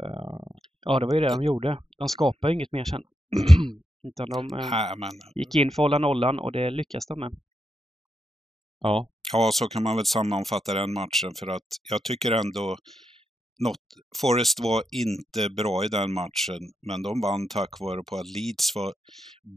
Eh, ja, det var ju det de gjorde. De skapade inget mer sen. Utan de äh, gick in för att hålla nollan och det lyckas de med. Ja. Ja, så kan man väl sammanfatta den matchen för att jag tycker ändå något, Forrest var inte bra i den matchen, men de vann tack vare på att Leeds var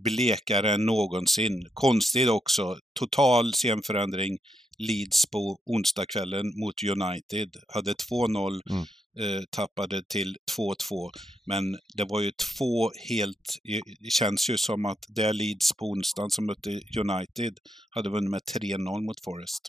blekare än någonsin. Konstigt också, total scenförändring. Leeds på onsdagskvällen mot United. Hade 2-0, mm. eh, tappade till 2-2. Men det var ju två helt... Det känns ju som att det är Leeds på onsdagen som mötte United hade vunnit med 3-0 mot Forest.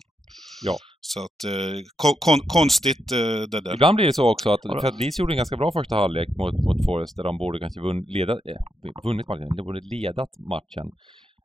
Ja. Så att, eh, kon konstigt eh, det där. Ibland blir det så också att, för att Leeds gjorde en ganska bra första halvlek mot, mot Forest där de borde kanske vunn, leda, eh, vunnit matchen, de borde ledat matchen.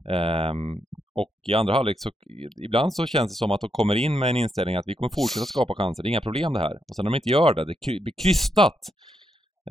Um, och i andra halvlek så, ibland så känns det som att de kommer in med en inställning att vi kommer fortsätta skapa chanser, det är inga problem det här. Och sen när de inte gör det, det blir krystat.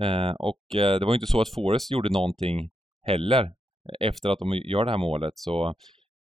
Uh, och uh, det var ju inte så att Forest gjorde någonting heller efter att de gör det här målet, så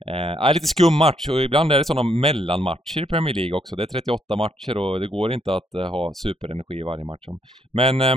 Eh, lite skum match och ibland är det sådana mellanmatcher i Premier League också. Det är 38 matcher och det går inte att eh, ha superenergi i varje match. Men eh,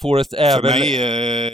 Forest är För väl... Mig, eh,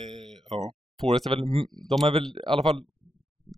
ja. Forest är väl, de är väl i alla fall,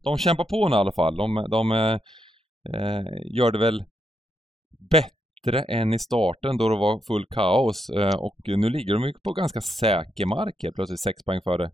de kämpar på nu i alla fall. De, de eh, gör det väl bättre än i starten då det var full kaos eh, och nu ligger de ju på ganska säker mark helt plötsligt, sex poäng före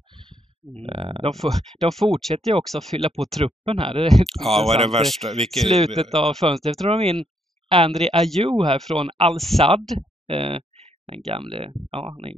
Mm. Eh. De, de fortsätter ju också att fylla på truppen här. Det är ja, vad är det värsta? Vilket... Slutet av fönstret. Tror de in André Ayew här från Al-Sad. Eh, den gamle, ja, han är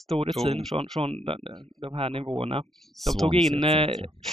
stor rutin från, från de, de här nivåerna. De Svansett, tog in eh,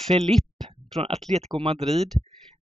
Felipe från Atletico Madrid.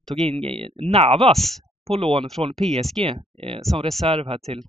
Tog in eh, Navas på lån från PSG eh, som reserv här till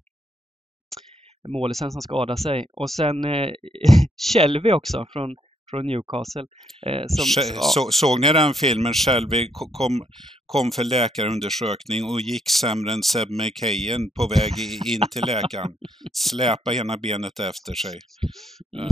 målisen som skadade sig. Och sen eh, Shelby också från från Newcastle. Eh, som, ja. så, såg ni den filmen? Shelby kom, kom för läkarundersökning och gick sämre än Seb McKayen på väg in till läkaren. Släpa ena benet efter sig. Uh,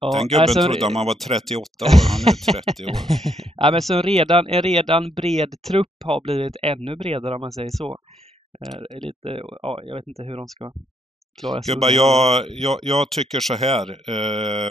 ja, den gubben alltså, trodde man var 38 år, han är 30 år. ja, men så redan, en redan bred trupp har blivit ännu bredare om man säger så. Uh, lite, ja, jag vet inte hur de ska klara sig. Jag, jag, jag tycker så här. Eh,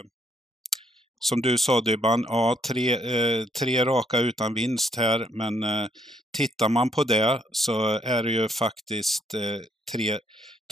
som du sa Dybban, ja, tre, eh, tre raka utan vinst här, men eh, tittar man på det så är det ju faktiskt eh, tre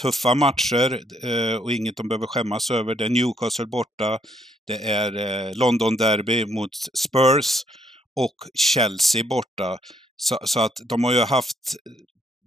tuffa matcher eh, och inget de behöver skämmas över. Det är Newcastle borta, det är eh, London Derby mot Spurs och Chelsea borta. Så, så, att de har ju haft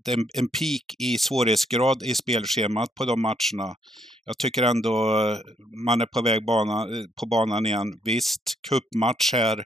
en, en peak i svårighetsgrad i spelschemat på de matcherna. Jag tycker ändå eh, man är på väg bana, eh, på banan igen. Visst, kuppmatch här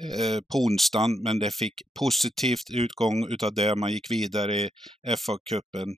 eh, på onsdagen, men det fick positivt utgång utav det. Man gick vidare i FA-cupen.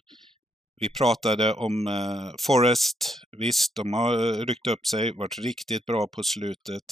Vi pratade om eh, Forest. Visst, de har eh, ryckt upp sig, varit riktigt bra på slutet.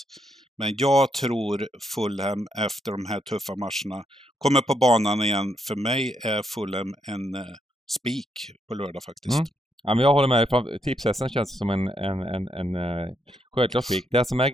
Men jag tror Fulham efter de här tuffa matcherna kommer på banan igen. För mig är Fulham en eh, spik på lördag faktiskt. Mm. Ja, men jag håller med. Tipshästen känns som en, en, en, en eh, uh, självklar spik. Det som är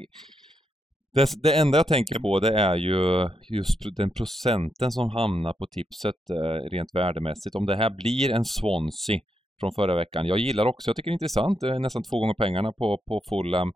det, det, enda jag tänker på det är ju just den procenten som hamnar på tipset uh, rent värdemässigt. Om det här blir en Swansea från förra veckan. Jag gillar också, jag tycker det är intressant, det är nästan två gånger pengarna på, på Fulham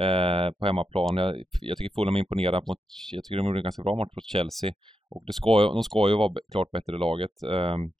eh, på hemmaplan. Jag, jag tycker Fulham imponerar mot, jag tycker de gjorde en ganska bra match mot Chelsea. Och det ska, de ska ju vara klart bättre laget ehm,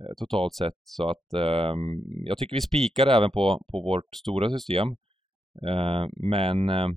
eh, totalt sett. Så att eh, jag tycker vi spikar även på, på vårt stora system. Eh, men eh,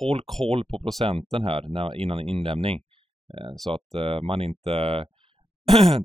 håll koll på procenten här när, innan inlämning. Eh, så att eh, man inte... Eh,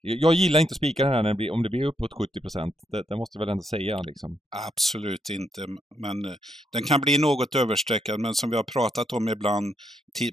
jag gillar inte att spika den här när det blir, om det blir uppåt 70 procent. Det, det, måste jag väl ändå säga liksom. Absolut inte, men eh, den kan bli något överstreckad. Men som vi har pratat om ibland,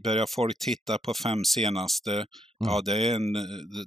börjar folk titta på fem senaste, mm. ja det är en...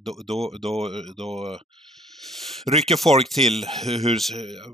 Då, då, då, då rycker folk till hur,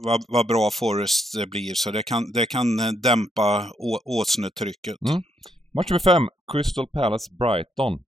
vad, vad bra Forest blir. Så det kan, det kan eh, dämpa åsnetrycket. Mm. Match nummer fem, Crystal Palace Brighton.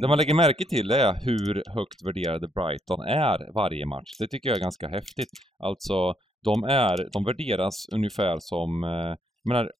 Det man lägger märke till är hur högt värderade Brighton är varje match. Det tycker jag är ganska häftigt. Alltså, de är, de värderas ungefär som, eh, menar,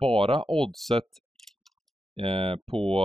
bara oddset eh, på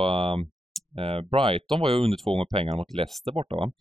Eh, Brighton var ju under två gånger pengarna mot Leicester borta va.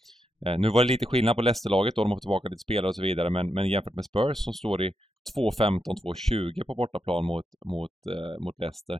Eh, nu var det lite skillnad på Leicester-laget då, de har fått tillbaka lite spelare och så vidare, men, men jämfört med Spurs som står i 2.15, 2.20 på bortaplan mot, mot, eh, mot Leicester.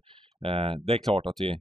Eh, det är klart att vi,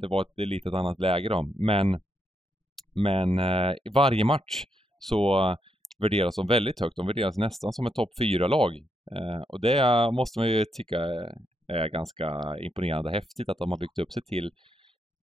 det var ett litet annat läge då, men, men eh, varje match så värderas de väldigt högt. De värderas nästan som ett topp 4-lag. Eh, och det måste man ju tycka är ganska imponerande häftigt att de har byggt upp sig till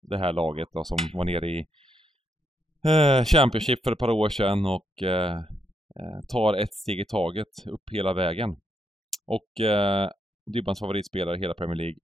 det här laget då, som var nere i eh, Championship för ett par år sedan och eh, eh, tar ett steg i taget upp hela vägen. Och eh, Dybbans favoritspelare i hela Premier League.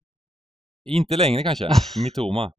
Inte längre kanske, Mitoma.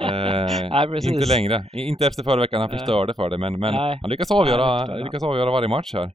Eh, inte längre. Inte efter förra veckan, han förstörde för det, men, men han lyckas avgöra, Nej, lyckas avgöra varje match här.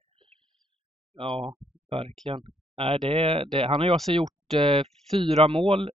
Ja, verkligen. Nej, det, det, han har ju alltså gjort eh, fyra mål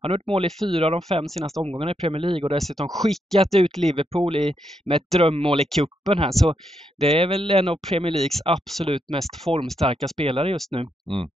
han har gjort mål i fyra av de fem senaste omgångarna i Premier League och dessutom skickat ut Liverpool i, med ett drömmål i kuppen här. Så det är väl en av Premier Leagues absolut mest formstarka spelare just nu. Mm.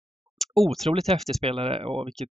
Otroligt häftig spelare och vilket...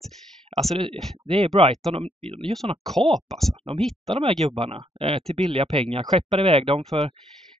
Alltså det, det är Brighton, de, de gör sådana kap alltså. De hittar de här gubbarna eh, till billiga pengar, skeppar iväg dem för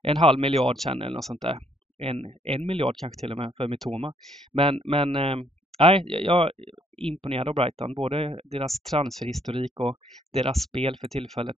en halv miljard sen eller något sånt där. En, en miljard kanske till och med för Mitoma. Men, men eh, nej, jag är imponerad av Brighton. Både deras transferhistorik och deras spel för tillfället.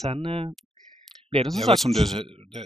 Sen eh, blev det som det sagt... Som du,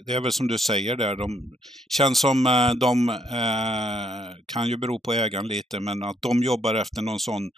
det är väl som du säger där, de känns som eh, de eh, kan ju bero på ägaren lite, men att de jobbar efter någon sån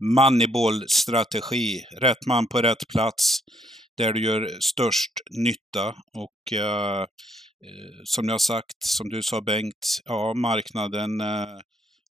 moneyball-strategi. Rätt man på rätt plats, där du gör störst nytta. Och eh, eh som jag sagt, som du sa Bengt, ja marknaden eh,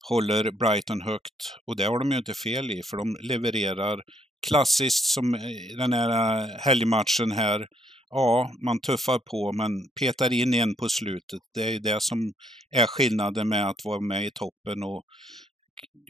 håller Brighton högt. Och det har de ju inte fel i, för de levererar klassiskt som den här eh, helgmatchen här. Ja, man tuffar på men petar in en på slutet. Det är ju det som är skillnaden med att vara med i toppen. Och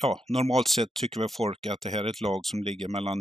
ja, normalt sett tycker väl folk att det här är ett lag som ligger mellan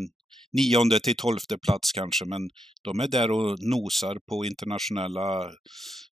nionde till tolfte plats kanske, men de är där och nosar på internationella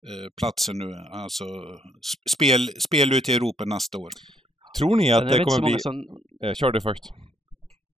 eh, platser nu. Alltså spel, spel ut i Europa nästa år. Tror ni att det, det kommer bli... Som... Eh, kör du först.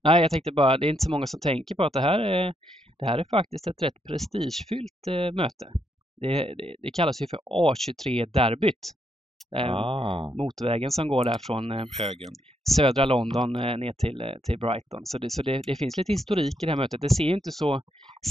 Nej, jag tänkte bara, det är inte så många som tänker på att det här är, det här är faktiskt ett rätt prestigefyllt eh, möte. Det, det, det, kallas ju för A23-derbyt. Eh, ah. Motvägen som går där från eh, södra London eh, ner till, eh, till Brighton. Så, det, så det, det, finns lite historik i det här mötet. Det ser ju inte så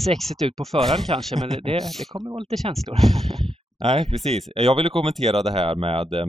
sexigt ut på förhand kanske, men det, det, kommer vara lite känslor. Nej, precis. Jag ville kommentera det här med eh,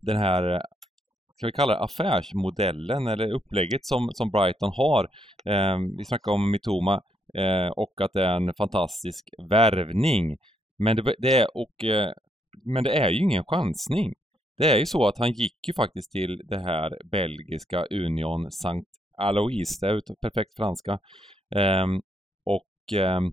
den här ska vi kalla det affärsmodellen eller upplägget som, som Brighton har. Eh, vi snackade om Mitoma eh, och att det är en fantastisk värvning. Men det, det är, och, eh, men det är ju ingen chansning. Det är ju så att han gick ju faktiskt till det här belgiska Union Saint Alois, det är perfekt franska. Eh, och ehm,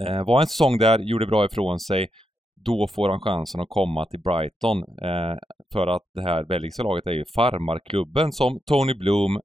eh, var en säsong där, gjorde bra ifrån sig. Då får han chansen att komma till Brighton. Eh, för att det här belgiska laget är ju farmarklubben som Tony Bloom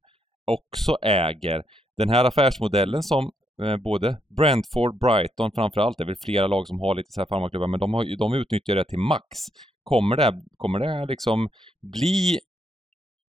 också äger. Den här affärsmodellen som både Brentford, Brighton framförallt, det är väl flera lag som har lite så här farmarklubbar, men de, har, de utnyttjar det till max. Kommer det, kommer det liksom bli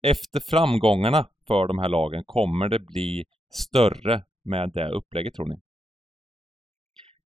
efter framgångarna för de här lagen, kommer det bli större med det upplägget tror ni?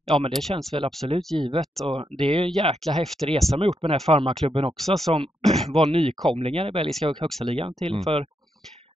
Ja, men det känns väl absolut givet och det är ju en jäkla häftig resa har gjort med den här farmaklubben också som var nykomlingar i belgiska högsta ligan till mm. för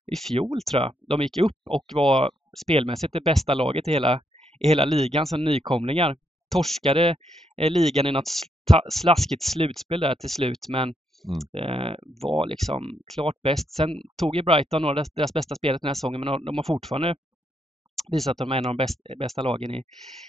i fjol tror jag. De gick upp och var spelmässigt det bästa laget i hela, i hela ligan som nykomlingar. Torskade eh, ligan i något slaskigt slutspel där till slut men mm. eh, var liksom klart bäst. Sen tog ju Brighton några deras, deras bästa spelet den här säsongen men de har fortfarande visat att de är en av de bäst, bästa lagen i,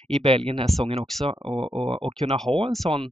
i Belgien den här säsongen också och, och, och kunna ha en sån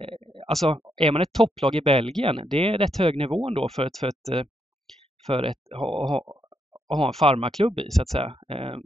eh, Alltså är man ett topplag i Belgien, det är rätt hög nivå ändå för ett, för ett, för ett, ha, ha, att ha en farmaklubb i så att säga. Eh,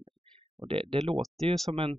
och det, det, låter ju som en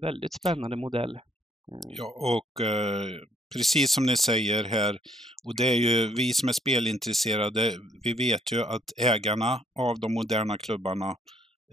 väldigt spännande modell. Ehm. Ja, och eh, precis som ni säger här, och det är ju vi som är spelintresserade, vi vet ju att ägarna av de moderna klubbarna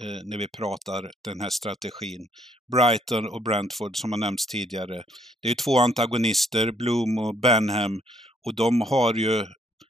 eh, när vi pratar den här strategin. Brighton och Brentford som har nämnts tidigare. Det är två antagonister, Bloom och Benham, och de har ju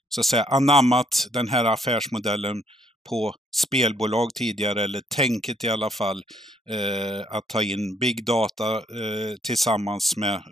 så att säga anammat den här affärsmodellen på spelbolag tidigare, eller tänket i alla fall, eh, att ta in big data eh, tillsammans med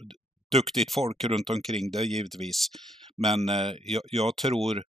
duktigt folk runt omkring det givetvis. Men eh, jag, jag, tror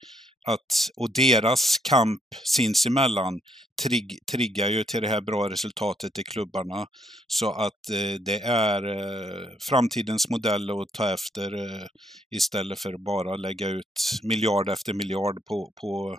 att, och deras kamp sinsemellan trigg, triggar ju till det här bra resultatet i klubbarna. Så att eh, det är eh, framtidens modell att ta efter eh, istället för bara lägga ut miljard efter miljard på, på,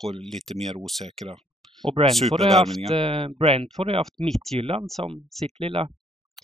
på lite mer osäkra och Brentford har haft, eh, Brentford har haft Midtjylland som sitt lilla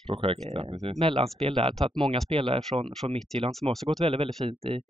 projekt. Ja, eh, mellanspel där. Tagit många spelare från, från Midtjylland som också gått väldigt, väldigt fint i,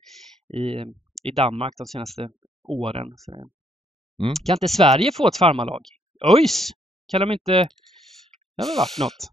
i, i Danmark de senaste åren. Så, mm. Kan inte Sverige få ett farmarlag? Ojs! Kan de inte... Det har väl varit något?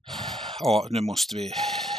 Ja, nu måste vi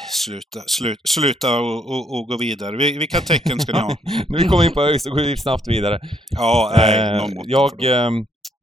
sluta, slut, sluta och, och, och, gå vidare. Vilka tecken ska ni ha? nu kommer vi in på ÖIS och går vi snabbt vidare. Ja, nej, eh, Jag eh,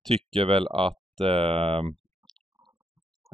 tycker väl att eh,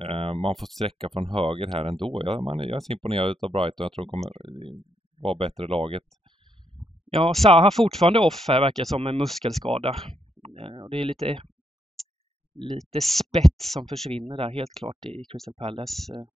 eh, man får sträcka från höger här ändå. Jag, man, jag är så imponerad av Brighton. Jag tror de kommer vara bättre laget. Ja, Zaha fortfarande off här verkar som en muskelskada. Eh, det är lite, lite spett som försvinner där helt klart i Crystal Palace.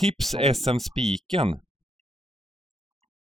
Eh. Tips SM-spiken.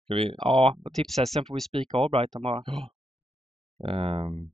Vi... Ja, på tips-SM får vi spika av Brighton bara. Ja. Um,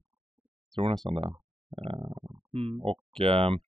tror nästan det. Uh, mm. Och um,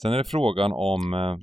sen är det frågan om uh,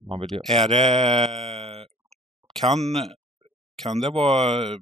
man vill... Är det... Kan, kan det vara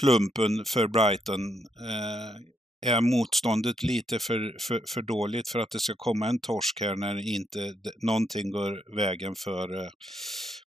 plumpen för Brighton. Eh, är motståndet lite för, för, för dåligt för att det ska komma en torsk här när inte någonting går vägen för eh,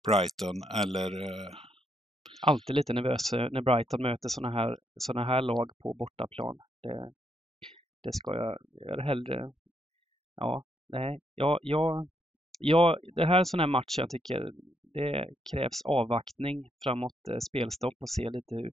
Brighton? Eller. Eh, Alltid lite nervös eh, när Brighton möter sådana här, såna här lag på bortaplan. Det, det ska jag, jag hellre... Ja, nej, jag, jag, jag, det här är en sån här match jag tycker det krävs avvaktning framåt spelstopp och se lite hur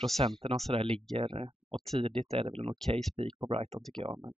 procenten och sådär ligger. Och tidigt är det väl en okej okay spik på Brighton tycker jag. Men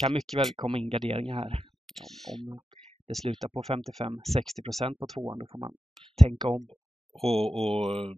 kan mycket väl komma in garderingar här. Om, om det slutar på 55-60 procent på tvåan, då får man tänka om. Och, och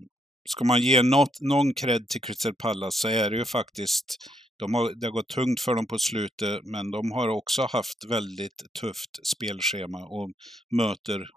ska man ge något, någon cred till Crystal Palace så är det ju faktiskt de har, det har gått tungt för dem på slutet, men de har också haft väldigt tufft spelschema och möter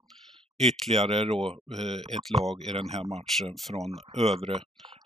ytterligare då eh, ett lag i den här matchen från övre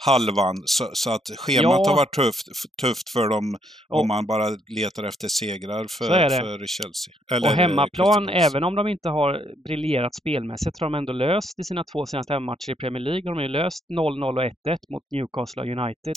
halvan. Så, så att schemat ja. har varit tufft, tufft för dem och, om man bara letar efter segrar för, för Chelsea. Eller och hemmaplan, även om de inte har briljerat spelmässigt, har de ändå löst i sina två senaste hemmamatcher i Premier League. De har ju löst 0-0 och 1-1 mot Newcastle och United.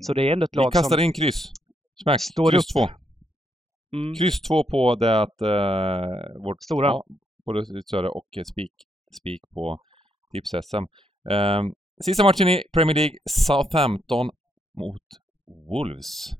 Så det är ändå ett lag som... Vi kastar in kryss. Smack. Står kryss 2. Mm. Kryss 2 på det att uh, vårt... Stora. Ja, både Söre och Spik, Spik på tips-SM. Um, ehm, sista matchen i Premier League, Southampton mot Wolves.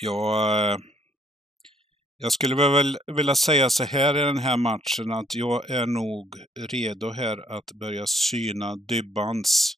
Ja, eh, Jag skulle väl vilja säga så här i den här matchen att jag är nog redo här att börja syna Dybbans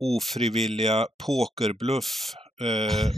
ofrivilliga pokerbluff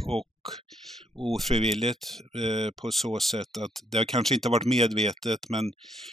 och ofrivilligt eh, på så sätt att det har kanske inte varit medvetet men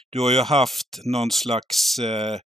du har ju haft någon slags eh,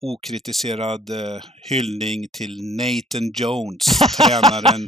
okritiserad eh, hyllning till Nathan Jones, tränaren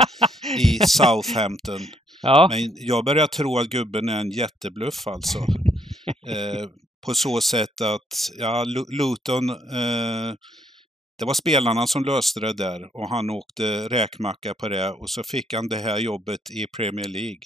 i Southampton. Ja. Men jag börjar tro att gubben är en jättebluff alltså. Eh, på så sätt att, ja, Luton eh, det var spelarna som löste det där och han åkte räkmacka på det och så fick han det här jobbet i Premier League.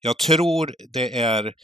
Jag tror det är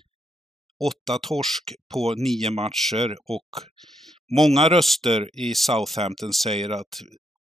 åtta torsk på nio matcher och många röster i Southampton säger att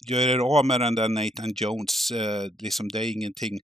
gör er av med den där Nathan Jones, eh, liksom det är ingenting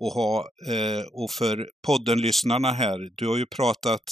att ha. Eh, och för poddenlyssnarna här, du har ju pratat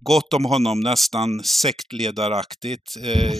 gott om honom, nästan sektledaraktigt. Eh,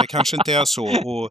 det kanske inte är så. Och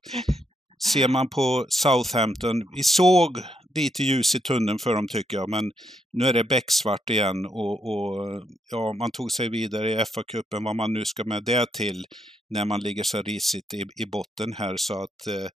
ser man på Southampton, vi såg lite ljus i tunneln för dem tycker jag, men nu är det becksvart igen och, och ja, man tog sig vidare i FA-cupen, vad man nu ska med det till när man ligger så risigt i, i botten här. Så att eh,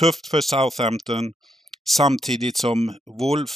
tufft för Southampton, samtidigt som Wolf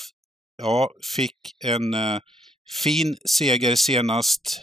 ja, fick en eh, fin seger senast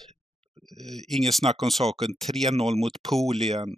Eh, inget snack om saken, 3-0 mot Polien.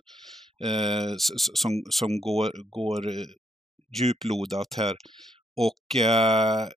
Eh, som, som går, går eh, djuplodat här. Och eh,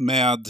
med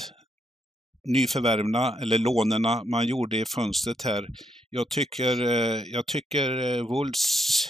nyförvärvna, eller lånerna man gjorde i fönstret här. Jag tycker, eh, jag tycker eh, Wolves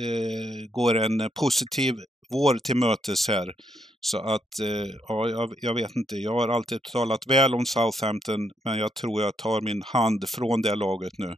eh, går en positiv vår till mötes här. Så att, eh, ja, jag, jag, vet inte. Jag har alltid talat väl om Southampton, men jag tror jag tar min hand från det laget nu.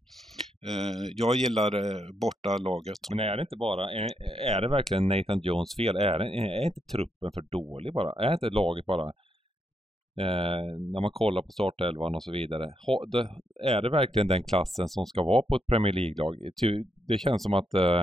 Eh, jag gillar eh, borta laget. Men är det inte bara, är, är det verkligen Nathan Jones fel? Är, det, är inte truppen för dålig bara? Är inte laget bara Eh, när man kollar på startelvan och så vidare. Ha, det, är det verkligen den klassen som ska vara på ett Premier League-lag? Det känns som att eh,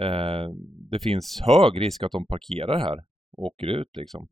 eh, det finns hög risk att de parkerar här åker ut liksom.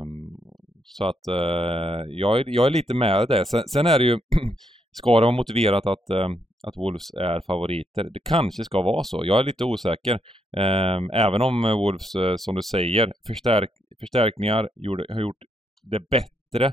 Um, så att uh, jag, är, jag är lite med det. Sen, sen är det ju, ska det vara motiverat att, um, att Wolves är favoriter? Det kanske ska vara så. Jag är lite osäker. Um, även om Wolves, uh, som du säger, förstärk, förstärkningar gjorde, har gjort det bättre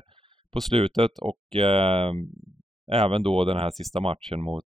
på slutet och ehm, även då den här sista matchen mot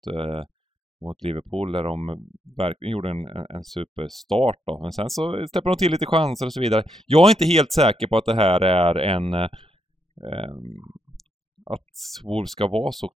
mot Liverpool där de verkligen gjorde en, en superstart då. Men sen så släpper de till lite chanser och så vidare. Jag är inte helt säker på att det här är en... Eh, att Wolves ska vara så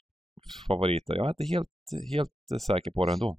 favoriter. Jag är inte helt, helt säker på det ändå.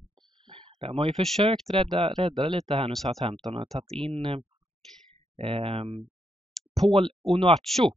De har ju försökt rädda, rädda det lite här nu Southampton och tagit in eh, Paul Onuachu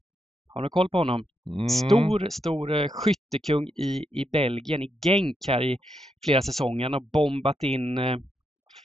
har du koll på honom? Mm. Stor, stor eh, skyttekung i, i Belgien, i Genk här i flera säsonger. Han har bombat in, eh,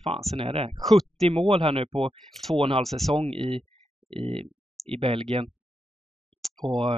fasen är det, 70 mål här nu på två och en halv säsong i, i, i Belgien. Och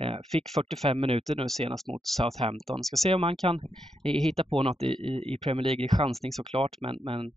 eh, fick 45 minuter nu senast mot Southampton. Ska se om han kan hitta på något i, i, i Premier League. Det är chansning såklart, men, men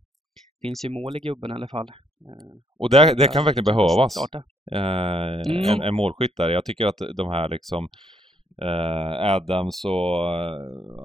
finns ju mål i gubben i alla fall. Eh, och det, det kan verkligen behövas. Eh, mm. en, en målskytt där. Jag tycker att de här liksom eh, Adams och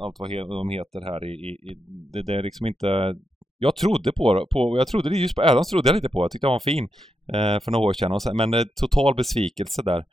allt vad de heter här i, i, det, det, är liksom inte jag trodde på, på jag trodde just på Adams trodde jag lite på, jag tyckte han var fin eh, för några år sedan, och sen, men eh, total besvikelse där.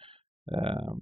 Eh,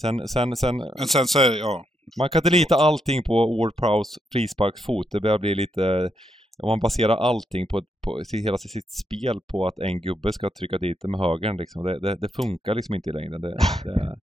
sen, sen, sen... Men sen så, ja. Man kan inte lita allting på Ward Prowse frisparksfot, det börjar bli lite om man baserar allting på, på hela sitt spel på att en gubbe ska trycka dit det med högern liksom. Det, det, det funkar liksom inte i längden. Det, det...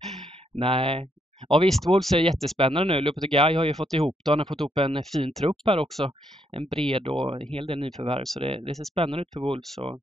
Nej. Ja visst, Wolves är jättespännande nu. Lopetegui har ju fått ihop det. Han har fått ihop en fin trupp här också. En bred och en hel del nyförvärv. Så det, det ser spännande ut för Wolves. Och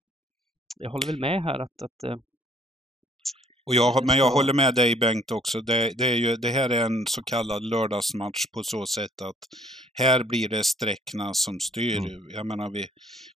jag håller väl med här att, att eh, och jag, men jag håller med dig Bengt också. Det, det, är ju, det här är en så kallad lördagsmatch på så sätt att här blir det sträckna som styr. Mm. Jag menar, vi,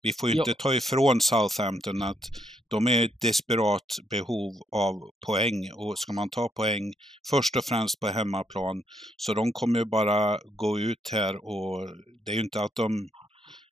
vi får ju inte ta ifrån Southampton att de är ett desperat behov av poäng. Och ska man ta poäng först och främst på hemmaplan, så de kommer ju bara gå ut här och det är ju inte att de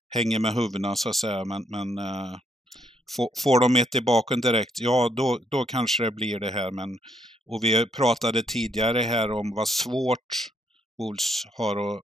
hänger med huvudena så att säga, men, men uh, får, de ett i baken direkt, ja då, då kanske det blir det här. Men Och vi pratade tidigare här om vad svårt Wolves har att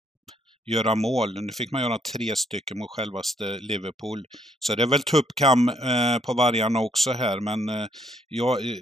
göra mål. Nu fick man göra tre stycken mot självaste Liverpool. Så det är väl tuppkam eh, på vargarna också här, men eh, jag, eh,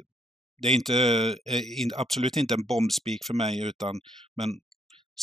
det är inte, eh, in, absolut inte en bombspik för mig, utan men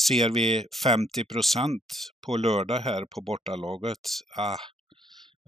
ser vi 50 procent på lördag här på bortalaget, ah,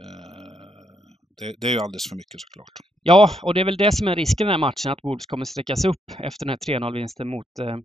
eh, det, det, är ju alldeles för mycket såklart. Ja, och det är väl det som är risken i den här matchen, att Wolves kommer sträckas upp efter den här 3-0-vinsten mot, eh,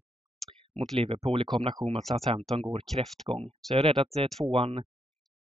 mot Liverpool i kombination med att Southampton går kräftgång. Så jag är rädd att eh, tvåan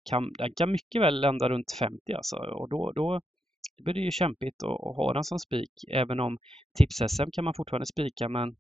kan, den kan mycket väl landa runt 50 alltså. Och då, då blir det ju kämpigt att, att ha den som spik. Även om tips-SM kan man fortfarande spika men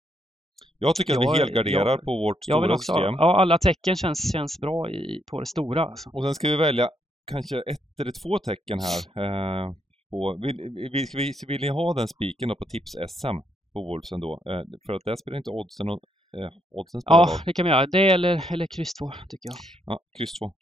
jag tycker att jag, vi helgarderar jag, på vårt stora också, system. Ja, alla tecken känns, känns bra i, på det stora. Alltså. Och sen ska vi välja kanske ett eller två tecken här. Eh, på, vill, vill, vill, vill ni ha den spiken då på tips-SM på Wolves ändå? Eh, för att där spelar inte oddsen och eh, oddsen Ja, dag. det kan vi göra. Det eller, eller kryss 2 tycker jag. Ja, kryss 2.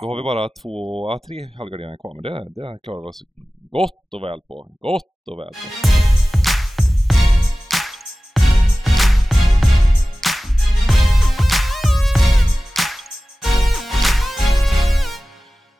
Då har vi bara två, ja, tre halvgarderingar kvar, men det, det klarar vi oss gott och väl på. Gott och väl på.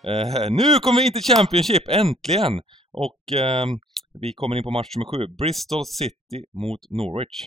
Eh, nu kommer vi in till Championship, äntligen! Och eh, vi kommer in på match nummer sju. Bristol City mot Norwich.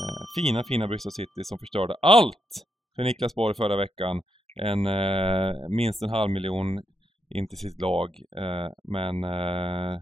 Eh, fina, fina Bristol City som förstörde allt för Niklas Borg förra veckan. En, eh, minst en halv miljon in till sitt lag. Eh, men eh,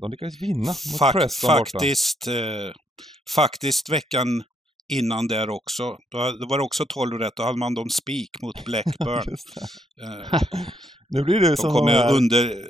de lyckades vinna mot Fak Preston Faktiskt, faktiskt veckan innan där också. Då, var det också 12 rätt. Då hade man de spik mot Blackburn. nu blir det de som kom under,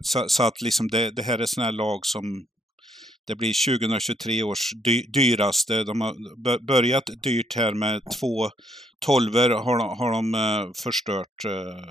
så, så, att liksom det, det här är sådana lag som det blir 2023 års dy, dyraste. De har börjat dyrt här med två tolver har de, har de eh, förstört. Eh,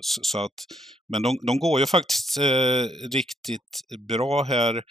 så att, men de, de går ju faktiskt eh, riktigt bra här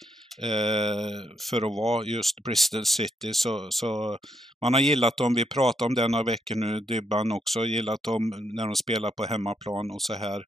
för att vara just Bristol City. Så, så man har gillat dem. Vi pratade om det några veckor nu. Dybban också gillat dem när de spelar på hemmaplan och så här.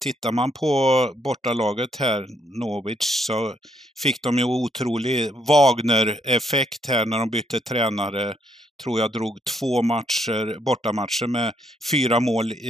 Tittar man på bortalaget här, Norwich, så fick de ju otrolig Wagner-effekt här när de bytte tränare. Tror jag drog två matcher, bortamatcher med fyra mål eh,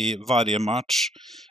i varje match.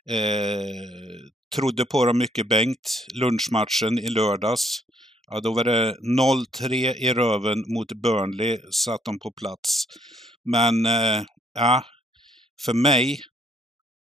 Eh, trodde på dem mycket Bengt. Lunchmatchen i lördags. Ja, då var det 0-3 i röven mot Burnley, satt de på plats. Men, eh, ja, för mig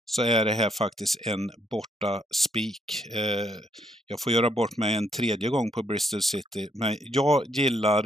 så är det här faktiskt en borta spik. Eh, jag får göra bort mig en tredje gång på Bristol City, men jag gillar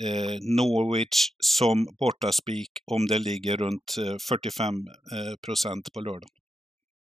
eh, Norwich som borta spik om det ligger runt eh, 45 eh, procent på lördag.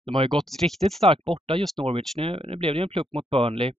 De har ju gått riktigt starkt borta just Norwich. Nu, nu blev det ju en plupp mot Burnley.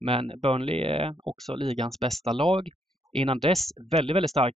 Men Burnley är också ligans bästa lag. Innan dess väldigt, väldigt stark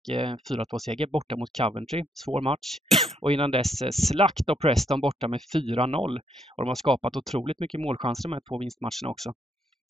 4-2-seger eh, borta mot Coventry. Svår match. Och innan dess eh, slakt av Preston borta med 4-0. Och de har skapat otroligt mycket målchanser med två vinstmatcherna också.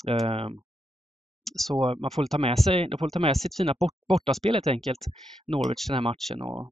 Ehm, så man får ta med sig, de får ta med sitt fina bort, bortaspel helt enkelt, Norwich den här matchen. Och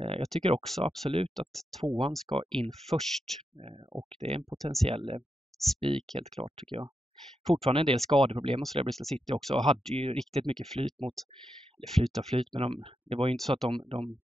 eh, jag tycker också absolut att tvåan ska in först. Och det är en potentiell spik helt klart tycker jag fortfarande en del skadeproblem och sådär, Bristol City också, och hade ju riktigt mycket flyt mot, eller flyt och flyt, men de, det var ju inte så att de, de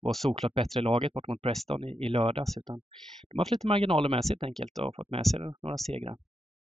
var såklart bättre laget bort mot Preston i, i lördags, utan de har haft lite marginaler med sig helt enkelt och fått med sig några segrar.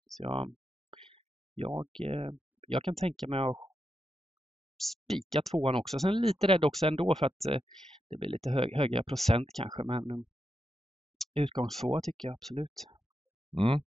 Så jag, jag, eh, jag kan tänka mig att spika tvåan också. Sen lite rädd också ändå för att eh, det blir lite hög, högre procent kanske, men eh, utgångstvåa tycker jag absolut. Mm.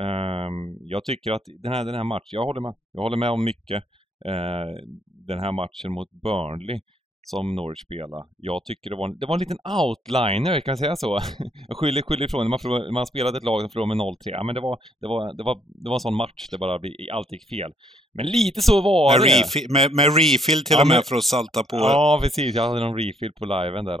Um, jag tycker att den här, den här matchen, jag håller med. Jag håller med om mycket. Uh, den här matchen mot Burnley som Norwich spelade. Jag tycker det var en, det var en liten outliner, kan jag säga så? Jag skyller, skyller ifrån man, förlor, man spelade ett lag som förlorade med 0-3. Ja, men det var, det, var, det, var, det var en sån match där bara allt gick fel. Men lite så var med det. Refill, med, med refill till ja, och med men, för att salta på. Ja, precis. Jag hade någon refill på liven där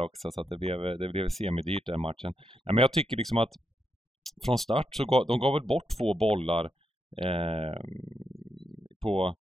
också, så att det blev, det blev semidyrt den matchen. Nej, men jag tycker liksom att från start så gav, de gav väl bort två bollar eh, på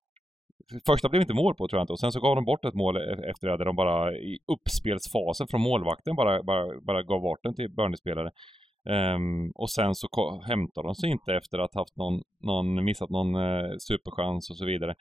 Första blev inte mål på tror jag inte och sen så gav de bort ett mål e-, efter det där de bara i uppspelsfasen från målvakten bara, bara, bara gav bort den till Burnley-spelare. Um, och sen så hämtar de sig inte efter att ha haft någon, någon missat någon eh, superchans och så vidare.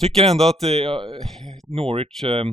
Tycker ändå att eh, Norwich, eh,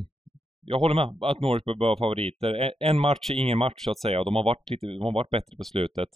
jag håller med att Norwich bör vara favoriter. En match är ingen match så att säga och de har varit lite, de har varit bättre på slutet.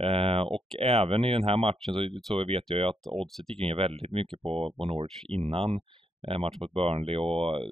Eh, och även i den här matchen så, så vet jag ju att oddset gick ner väldigt mycket på, på Norwich innan eh, matchen mot Burnley och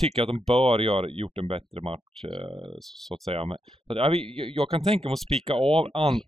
tycker att de bör göra, gjort en bättre match eh, så att säga. Men, jag, jag kan tänka mig att spika av an,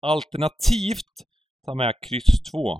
alternativt ta med kryss 2.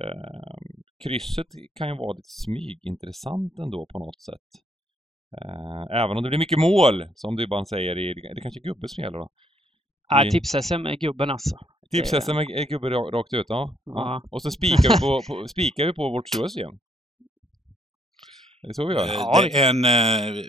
Eh, krysset kan ju vara lite smygintressant ändå på något sätt. Eh, även om det blir mycket mål, som du ibland säger, i, det kanske är gubbe som gäller då. Ja, tips-SM är gubben alltså. Tips-SM är, är gubbe rakt ut, ja. ja. Och så spikar vi på, på, spikar vi på vårt stora system. Det är så vi gör. Ja, det är en eh,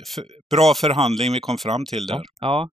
bra förhandling vi kom fram till där. Ja.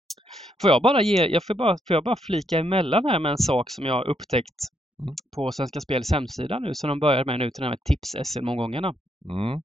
Får jag bara ge, jag får bara, får jag bara flika emellan här med en sak som jag har upptäckt mm. på Svenska Spels hemsida nu, som de börjar med nu till den här med tips-SM-omgångarna. Mm.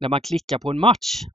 När man klickar på en match, eh,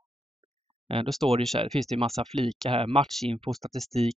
då står det så här, finns det en massa flikar här, matchinfo, statistik,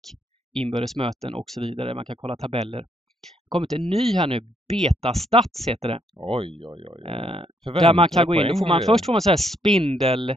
inbördes möten och så vidare. Man kan kolla tabeller. Det har kommit en ny här nu, Betastats heter det. Oj, oj, oj. Eh, där man kan gå in, får man, först får man så här spindel,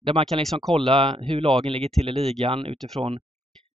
där man kan liksom kolla hur lagen ligger till i ligan utifrån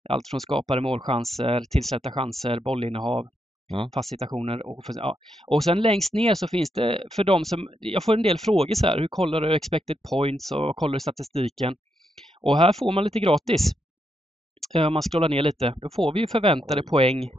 allt från skapade målchanser, tillsätta chanser, bollinnehav, ja. fast situationer och, ja. och sen längst ner så finns det för de som, jag får en del frågor så här, hur kollar du expected points och kollar du statistiken? Och här får man lite gratis. Eh, om man scrollar ner lite, då får vi ju förväntade poäng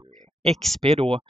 XP då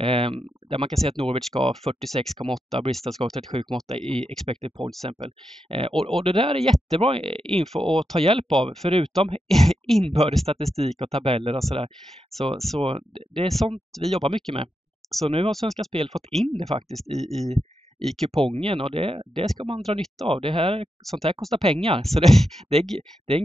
ehm, där man kan se att Norwich ska 46,8, Bristol ska 37,8 i expected points till exempel. Eh, och, och, det där är jättebra info att ta hjälp av förutom inbördes statistik och tabeller och sådär. Så, så det är sånt vi jobbar mycket med. Så nu har Svenska Spel fått in det faktiskt i, i, i kupongen och det, det ska man dra nytta av. Det här, sånt här kostar pengar så det, det, det är en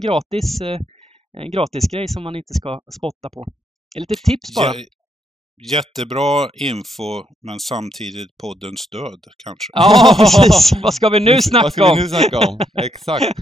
gratis eh, en gratisgrej som man inte ska spotta på. Ett litet tips bara. J jättebra info, men samtidigt poddens död kanske. Ja, precis. Vad ska vi nu snacka om? Vad ska vi nu snacka om? Exakt.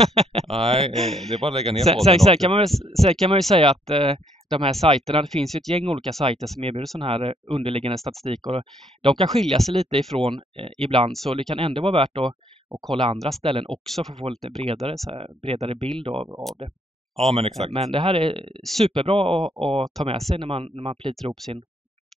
Nej, eh, det är bara att lägga ner sen, podden. Sen, sen, kan man, sen kan man ju säga att eh, de här sajterna, det finns ju ett gäng olika sajter som erbjuder sån här eh, underliggande statistik och de kan skilja sig lite ifrån eh, ibland så det kan ändå vara värt att, att kolla andra ställen också för att få lite bredare, så här, bredare bild av, av det. Ja, men exakt. Men det här är superbra att, att ta med sig när man, när man plitar ihop sin,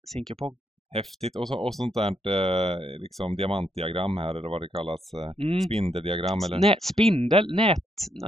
sin kupong. Häftigt. Och, så, och sånt där eh, liksom diamantdiagram här eller vad det kallas. Eh, mm. Spindeldiagram eller? Nät, spindel, nät,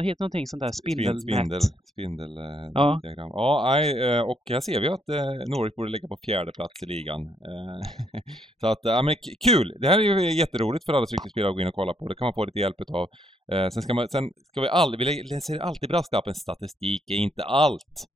heter någonting sånt där. Spindel, spindel, spindel eh, ja. diagram. Ja, nej, eh, och här ser vi att eh, Norwich borde ligga på fjärde plats i ligan. Eh, så att, ja men kul! Det här är ju jätteroligt för alla spelare att gå in och kolla på. Det kan man få lite hjälp av. Eh, sen ska man, sen ska vi aldrig, vi läser alltid brasklappen statistik är inte allt.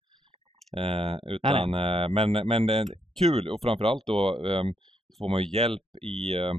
Eh, utan, eh, men, men eh, kul och framförallt då ehm, får man ju hjälp i eh,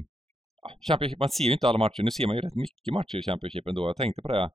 Championship, man ser ju inte alla matcher, nu ser man ju rätt mycket matcher i Championship ändå. Jag tänkte på det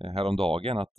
eh, häromdagen att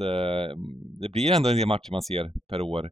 det blir ändå en del matcher man ser per år.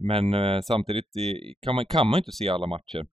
Men samtidigt kan man, kan man inte se alla matcher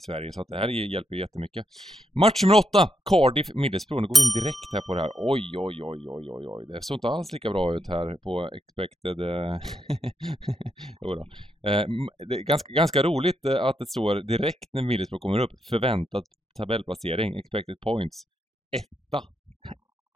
i Sverige, så att det här hjälper ju jättemycket. Match nummer åtta, Cardiff Middlesbrough. Nu går vi in direkt här på det här. Oj, oj, oj, oj, oj, oj. Det såg inte alls lika bra ut här på expected... Eh, jo då. Eh, det är ganska, ganska roligt eh, att det står direkt när Middlesbrough kommer upp, förväntad tabellplacering, expected points, etta.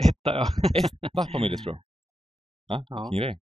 Etta, ja. etta på Middlesbrough. Ja, ja. grej.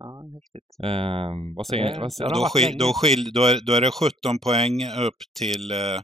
Ja, häftigt. Um, vad säger ni? Vad säger, då, skil, då, skil, då, är, då är det 17 poäng upp till eh,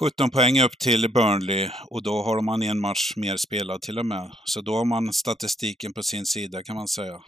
17 poäng upp till Burnley och då har man en match mer spelad till och med. Så då har man statistiken på sin sida kan man säga.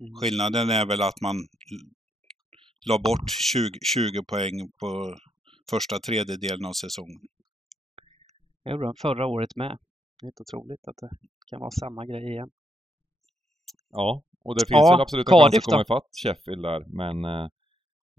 Mm. Skillnaden är väl att man la bort 20, 20 poäng på första tredjedelen av säsongen. Det gjorde de förra året med. Det är helt otroligt att det kan vara samma grej igen. Ja, och det finns ja, väl absolut en chans att komma ifatt Sheffield där, men eh,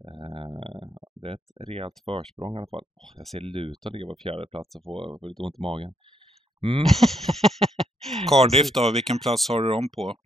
eh, det är ett rejält försprång i alla fall. Oh, jag ser Luton ligga på fjärde plats och få, få lite ont i magen. Mm. Cardiff då, vilken plats har du dem på?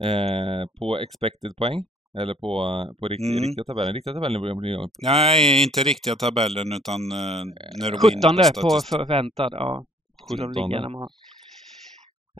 Eh, på expected poäng? Eller på, på rikt, mm. riktiga tabellen? Riktiga tabellen blir Nej, inte riktiga tabellen utan eh, när du 17 på, på förväntad, ja. 17.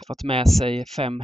Fått med sig 5-6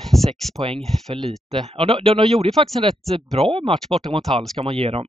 poäng för lite. Ja, de, de, de gjorde ju faktiskt en rätt bra match borta mot Hall, ska man ge dem.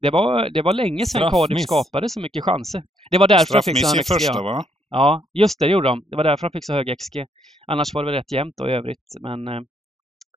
Det var, det var länge sedan Cardiff skapade så mycket chanser. Det var därför de fick så hög XG. första, va? Ja, just det, gjorde de. Det var därför de fick så hög XG. Annars var det väl rätt jämnt då i övrigt, men eh,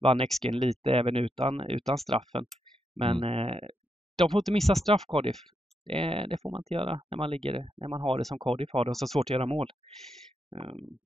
vann XG lite även utan, utan straffen. Men mm. eh, de får inte missa straff, Cardiff. Det, det, får man inte göra när man, ligger, när man har det som Cardiff har det och så svårt att göra mål. Um,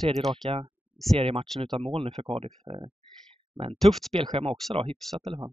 tredje raka seriematchen utan mål nu för Cardiff. Eh, men tufft spelschema också då, hyfsat i alla fall.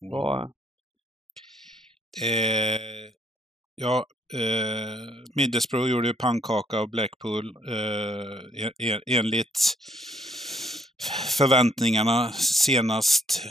Vad... Eh, ja, eh, Middlesbrough gjorde ju pannkaka av Blackpool eh, en, enligt förväntningarna senast.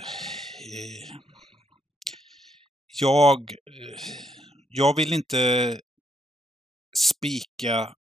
Eh, jag, jag vill inte spika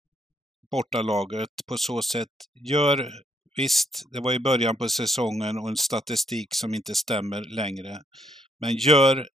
bortalaget på så sätt. Gör, visst, det var i början på säsongen och en statistik som inte stämmer längre. Men gör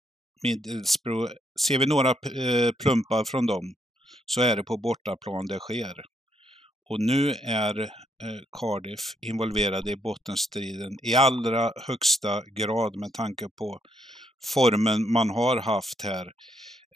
Middlesbrough, ser vi några eh, plumpar från dem så är det på bortaplan det sker. Och nu är eh, Cardiff involverade i bottenstriden i allra högsta grad med tanke på formen man har haft här.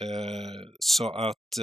Eh, så att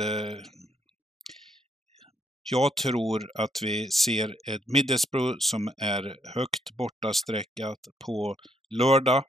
jag tror att vi ser ett Middlesbrough som är högt bortasträckat på lördag.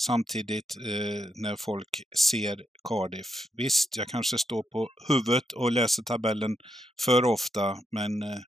Samtidigt eh, när folk ser Cardiff. Visst, jag kanske står på huvudet och läser tabellen för ofta, men eh,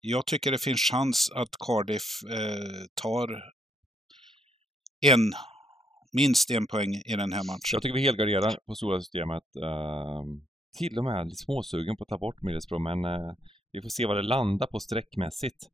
jag tycker det finns chans att Cardiff eh, tar en minst en poäng i den här matchen. Jag tycker vi helgarderar på stora systemet. Uh, till och med lite småsugen på att ta bort Middlesbrough, men eh, vi får se vad det landar på sträckmässigt.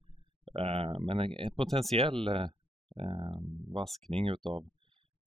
Eh, men en potentiell eh, ehm, vaskning utav...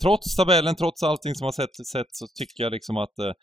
Trots tabellen, trots allting som har sett, sett så tycker jag liksom att eh,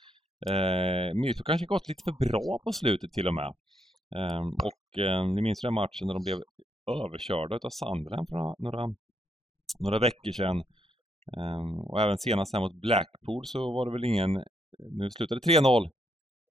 eh Middlesbrough kanske gått lite för bra på slutet till och med. Ehm, och eh, ni minns den matchen när de blev överkörda utav Sandren för några, några, några veckor sedan. Um, och även senast här mot Blackpool så var det väl ingen... Nu slutade 3-0.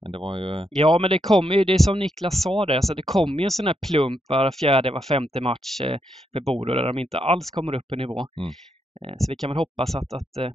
Men det var ju... Ja, men det kommer ju, det är som Niklas sa det, alltså det kommer ju en sån här plump var fjärde, var femte match eh, för Bodo där de inte alls kommer upp i nivå. Mm. Eh, så vi kan väl hoppas att, att eh,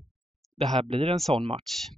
det här blir en sån match.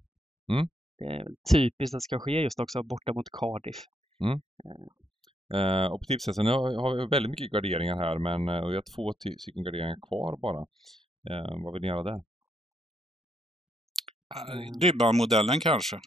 Mm. Det är typiskt att det ska ske just också borta mot Cardiff. Mm. Uh, och på tipset, nu har vi väldigt mycket garderingar här men uh, vi har två stycken garderingar kvar bara. Eh, vad vill ni göra där? Dybban-modellen kanske?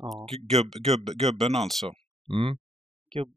Ja. Gubb, gubb, gubben alltså? Mm. Gubb,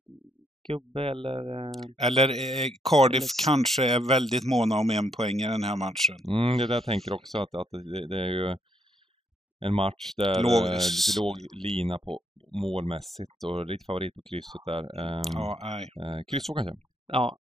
gubbe eller... Eh, eller eh, Cardiff eller... kanske är väldigt måna om en poäng i den här matchen. Mm, det är det jag tänker också, att, att det, det är ju en match där låg... Eh, lite låg lina på målmässigt och ditt favorit på krysset där. Eh, ja, nej. Eh, kryss kanske? Ja.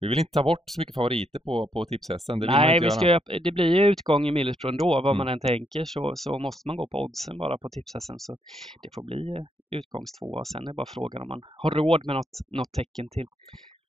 Vi vill inte ta bort så mycket favoriter på, på tipshästen. Det Nej, vi ska, det blir ju utgång i Middlesbrough ändå. Vad mm. man än tänker så, så måste man gå på oddsen bara på tipshästen. Så det får bli eh, utgångstvåa. Sen är det bara frågan om man har råd med något, något tecken till.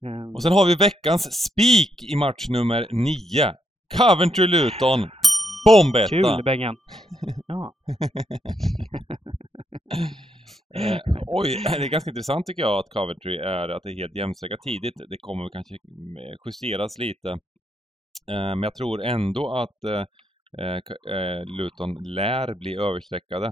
Um... Och sen har vi veckans spik i match nummer nio. Coventry-Luton. Bombetta! Kul Bengan! Ja. Eh, oj, det är ganska intressant tycker jag att Coventry är att det är helt jämnstreckat tidigt. Det kommer kanske eh, justeras lite. Eh, men jag tror ändå att eh, eh, Luton lär bli överstreckade.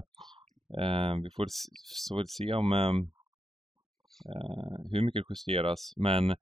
Eh, vi får så se om hur mycket det justeras. Men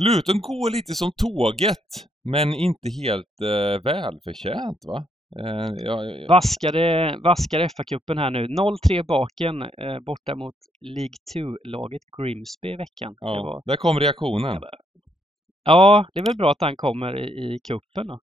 Luton går lite som tåget, men inte helt eh, välförtjänt va? Eh, ja, ja. Vaskade, vaskade FA-cupen här nu. 0-3 baken eh, borta mot League 2-laget Grimsby i veckan. Ja, var... där kom reaktionen. Ja, det är väl bra att han kommer i, i kuppen då.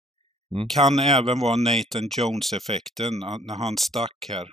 Mm. Kan även vara Nathan Jones-effekten när han stack här.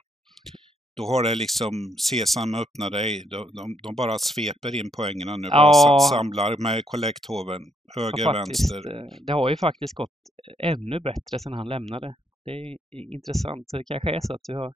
Då har det liksom Sesam öppna dig. De, de, de, bara sveper in poängerna nu. Ja. Bara samlar med kollekthoven. Höger, ja, faktiskt, vänster. Eh, det har ju faktiskt gått ännu bättre sedan han lämnade. Det är intressant. Så det kanske är så att du har,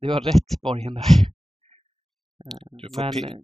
du har rätt Borgen där. Du får men, eh,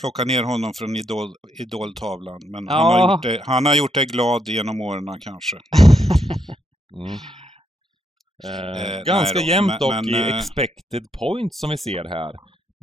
plocka ner honom från idol, idoltavlan. Men ja. han, har gjort det, han har gjort dig glad genom åren kanske. mm. Eh, eh, ganska jämnt dock men, i eh, expected points som vi ser här.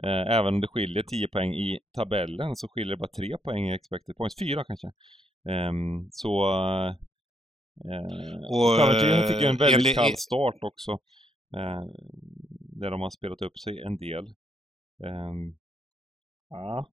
Eh, även om det skiljer 10 poäng i tabellen så skiljer det bara 3 poäng i expected points, 4 kanske. Um, så... Uh, och Coventry fick ju en väldigt kall start också. Där de har spelat upp sig en del. Um, ja.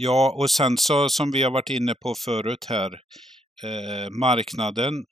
Ja, och sen så som vi har varit inne på förut här, eh, marknaden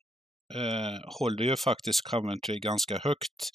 eh, håller ju faktiskt Coventry ganska högt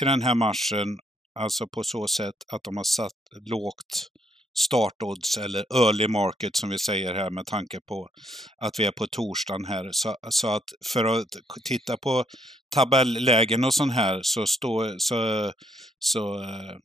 i den här matchen. Alltså på så sätt att de har satt lågt startodds eller early market som vi säger här med tanke på att vi är på torsdagen här. Så, så att för att titta på tabellägen och sånt här så, stå, så, så eh,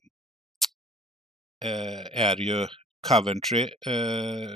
eh, är ju Coventry eh,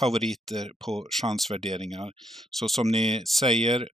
favoriter på chansvärderingar. Så som ni säger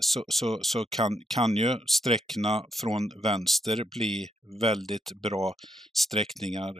så, så, så kan, kan ju sträckna från vänster bli väldigt bra sträckningar.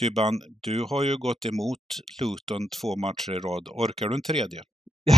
Dybban, du har ju gått emot Luton två matcher i rad. Orkar du en tredje?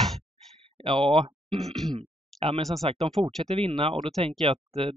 ja, Ja, men som sagt, de fortsätter vinna och då tänker jag att eh,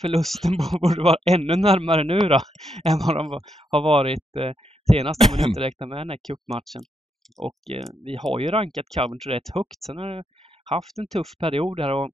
förlusten borde vara ännu närmare nu då än vad de har varit eh, senast om man inte räknar med den här cupmatchen. Och eh, vi har ju rankat Coventry rätt högt. Sen har haft en tuff period här och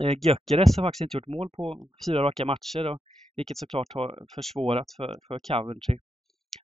eh, Gyökeres Gökeres har faktiskt inte gjort mål på fyra raka matcher och, vilket såklart har försvårat för, för Coventry.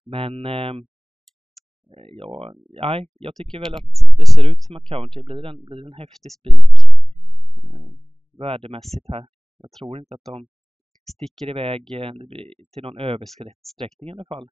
Men ehm, Eh, ja, nej, jag tycker väl att det ser ut som att Coventry blir en, blir en häftig spik eh, värdemässigt här. Jag tror inte att de sticker iväg eh, till någon översträckning i alla fall.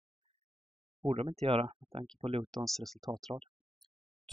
Borde de inte göra med tanke på Lutons resultatrad.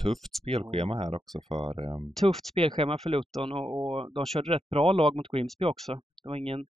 Tufft spelschema här också för... Um... Tufft spelschema för Luton och, och, de körde rätt bra lag mot Grimsby också. Det var ingen,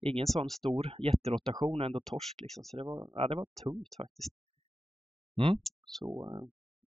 ingen sån stor jätterotation, ändå torsk liksom. Så det var, ja, det var tungt faktiskt. Mm. Så eh,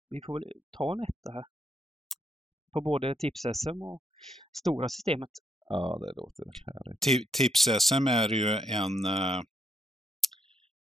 vi får väl ta en etta här. På både tips-SM och stora systemet. Ja, det låter härligt. Tips-SM är ju en... Eh,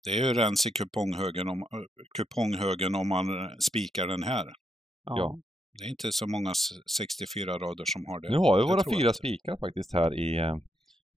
det är ju rens i kuponghögen om, kuponghögen om man spikar den här. Ja. ja. Det är inte så många 64 rader som har det. Nu har vi våra fyra spikar faktiskt här i eh,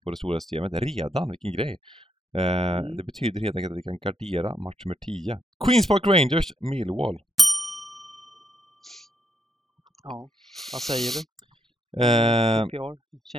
på det stora systemet redan. Vilken grej! Eh, mm. Det betyder helt enkelt att vi kan gardera match nummer 10. Queens Park Rangers, Millwall. Ja, vad säger du? Eh,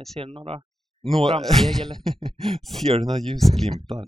Ser du några Nå framsteg eller? Ser du några ljusglimtar?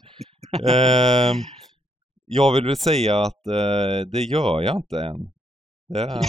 eh, jag vill väl säga att eh, det gör jag inte än. Det är...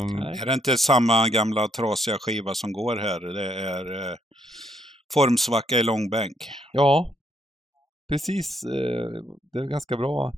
um... Är det inte samma gamla trasiga skiva som går här? Det är eh, formsvacka i långbänk. Ja, precis. Eh, det är ganska bra.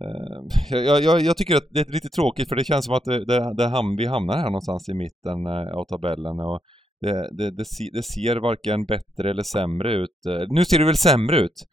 Eh, jag, jag, jag, tycker att det är lite tråkigt för det känns som att det, det, det ham, vi hamnar här någonstans i mitten eh, av tabellen och det, det, det, det ser varken bättre eller sämre ut. Nu ser det väl sämre ut.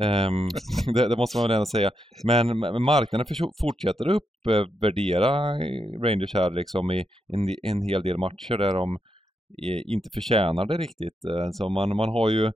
Um, det, det, måste man väl ändå säga. Men marknaden fortsätter uppvärdera eh, Rangers här liksom i en, en hel del matcher där de eh, inte förtjänar det riktigt. Eh, så man, man har ju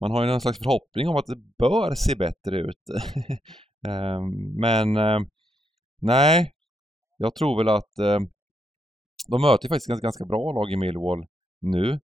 man har ju någon slags förhoppning om att det bör se bättre ut. Ehm, men nej, jag tror väl att de möter faktiskt ganska, ganska bra lag i Millwall nu.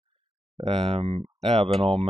Ehm, även om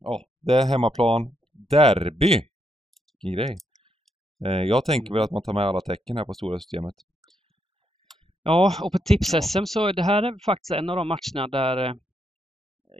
ja, det är hemmaplan. Derby! Vilken grej. Jag tänker väl att man tar med alla tecken här på stora systemet. Ja, och på tips-SM så det här är faktiskt en av de matcherna där eh,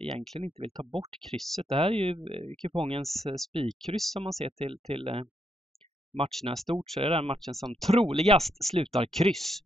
egentligen inte vill ta bort krysset. Det här är ju eh, kupongens eh, spikkryss som man ser till, till matcherna stort så är det den matchen som troligast slutar kryss.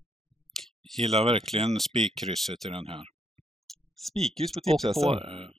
Gillar verkligen spikkrysset i den här. Spikkryss på tips-SM?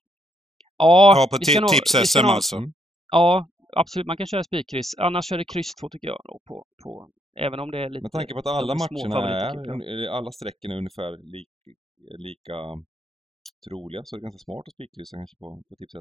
Ja, ja, på tips-SM alltså. Ja, absolut. Man kan köra spikkryss. Annars kör det kryss 2 tycker jag då på, på Även om det är lite... Med tanke på att alla matcherna är, alla strecken är ungefär li, lika troliga så är det ganska smart att spikkryssa kanske på, på tips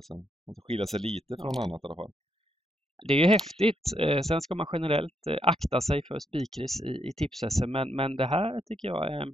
Man ska skilja sig lite från ja. annat i alla fall. Det är ju häftigt. Eh, sen ska man generellt eh, akta sig för spikkryss i, i tips men, men det här tycker jag är...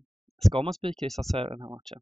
Ska man spikkryssa så är den här matchen.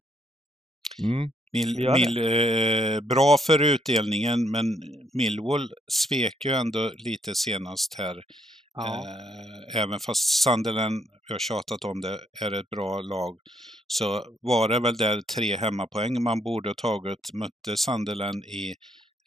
Mm. Mil, mil, eh, bra för utdelningen, men Millwall svek ju ändå lite senast här Ja. Eh, även fast Sunderland, vi har tjatat om det, är ett bra lag, så var det väl där tre hemmapoäng man borde ha tagit. Mötte Sunderland i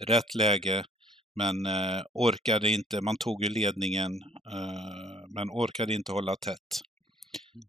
rätt läge, men eh, orkade inte. Man tog ju ledningen, eh, men orkade inte hålla tätt.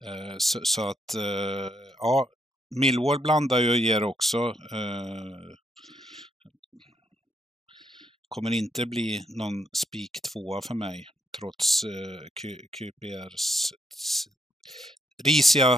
Eh, så, så, att, eh, ja, Millwall blandar ju och ger också. Eh, kommer inte bli någon spik tvåa för mig trots eh, QPRs risiga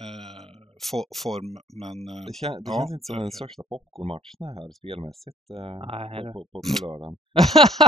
eh, for, form. Men, det, kän, det ja, känns inte som den största popcornmatchen här spelmässigt eh, på, på, på, på lördagen.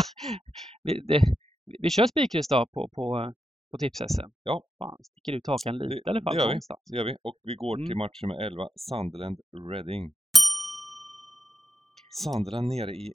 vi, det, vi kör spikris då på, på, på tips-SM. Ja. Fan, sticker ut hakan lite det, i alla fall. Det gör, vi. det gör vi. Och vi går mm. till match nummer 11, Sunderland Reading. Sunderland nere i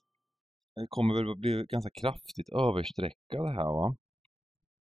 det kommer väl att bli ganska kraftigt överstreckade här va?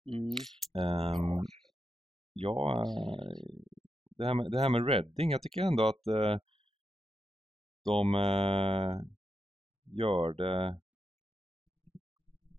Mm. Um, ja, det här, med, det här med Reading, jag tycker ändå att uh, de uh, gör det...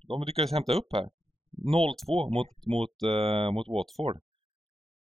De lyckades hämta upp här. 0-2 mot, mot, uh, mot Watford.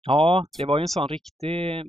Ja, det var ju en sån riktig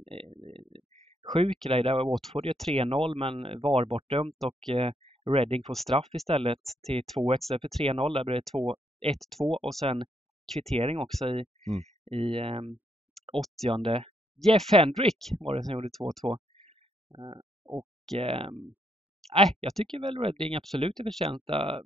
sjuk grej där Watford gör 3-0 men var bortdömt och Reading får straff istället till 2-1 istället för 3-0. Där blir det 1-2 och sen kvittering också i, mm. i um, åttionde. Jeff Hendrick var det som gjorde 2-2. Uh, eh, och um, äh, jag tycker väl Reading absolut är förtjänta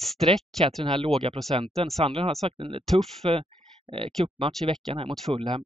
streck här till den här låga procenten. Sandler har sagt en tuff eh, eh, cupmatch i veckan här mot Fulham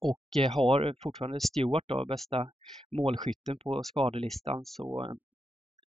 och eh, har fortfarande Stewart då, bästa målskytten på skadelistan. Så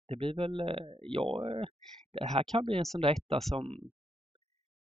det blir väl, ja, det här kan bli en sån där etta som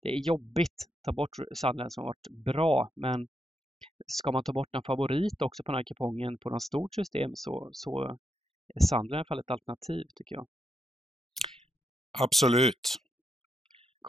det är jobbigt att ta bort Sandland som varit bra, men ska man ta bort en favorit också på den här kupongen på något stort system så, så är Sandland i alla fall ett alternativ tycker jag. Absolut.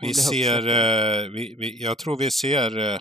vi ser, eh, vi, vi, jag tror vi ser eh,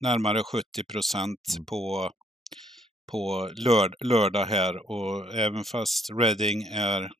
närmare 70 procent mm. på, på lörd, lördag här och även fast Reading är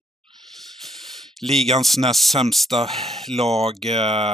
ligans näst sämsta lag eh,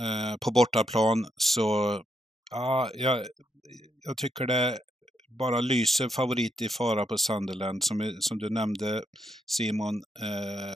eh, på bortaplan. Så ja, jag, jag tycker det bara lyser favorit i fara på Sunderland. Som, som du nämnde Simon, eh,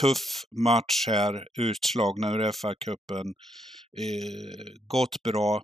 tuff match här, utslagna ur FA-cupen. Eh, gått bra.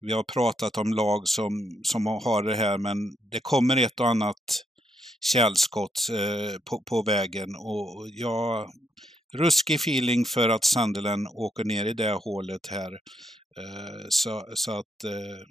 Vi har pratat om lag som, som har det här, men det kommer ett och annat källskott eh, på, på vägen. Och jag ruskig feeling för att Sunderland åker ner i det hålet här. Eh, så, så att eh,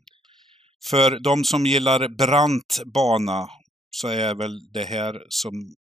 för de som gillar brant bana så är väl det här som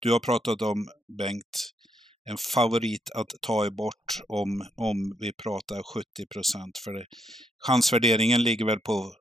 du har pratat om Bengt, en favorit att ta bort om, om vi pratar 70 procent. För det, chansvärderingen ligger väl på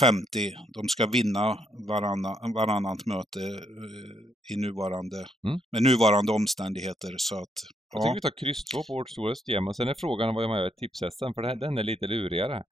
50. De ska vinna varannan, varannat möte uh, i nuvarande, mm. med nuvarande omständigheter. Så att, ja. Jag tycker vi tar kryss 2 på vårt stora system och sen är frågan vad jag med tipshästen för den är lite lurigare.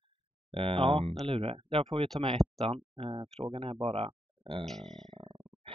Ja, ehm. den lurar. Där får vi ta med ettan. Uh, frågan är bara...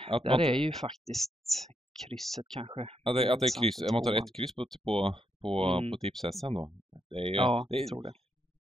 Att där man... är ju faktiskt krysset kanske. Ja, det, att det är kryss. Man tar ett kryss på, på, på, mm. på tipshästen då. Det är, ja, det, jag tror det.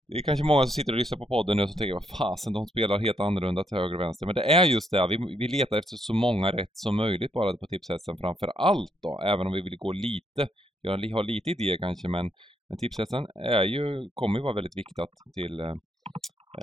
Det är kanske många som sitter och lyssnar på podden nu och tänker vad fasen, de spelar helt annorlunda till höger och vänster. Men det är just det, vi, vi letar efter så många rätt som möjligt bara på tipshästen framför allt då, även om vi vill gå lite, jag har lite idéer kanske men, men tipshästen är ju, kommer ju vara väldigt viktigt till eh,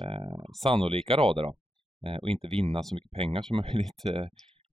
eh, sannolika rader då. Eh, och inte vinna så mycket pengar som möjligt. Eh,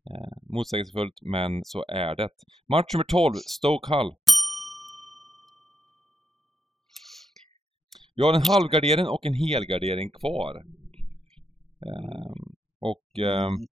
eh motsägelsefullt, men så är det. Match nummer 12, Stoke Hull. Vi har en halvgardering och en helgardering kvar. Eh, och ehm,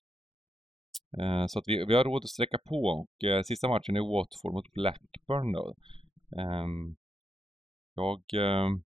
Eh, så att vi, vi har råd att sträcka på och eh, sista matchen är Watford mot Blackburn då. Ehm, jag ehm,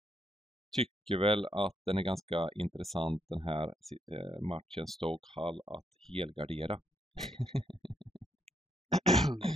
tycker väl att den är ganska intressant den här eh, matchen Stoke Hull att helgardera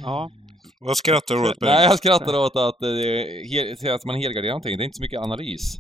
ja. Vad skrattar du åt? Nej, jag skrattar åt att, eh, att man helgarderar någonting. Det är inte så mycket analys.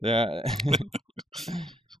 Det är,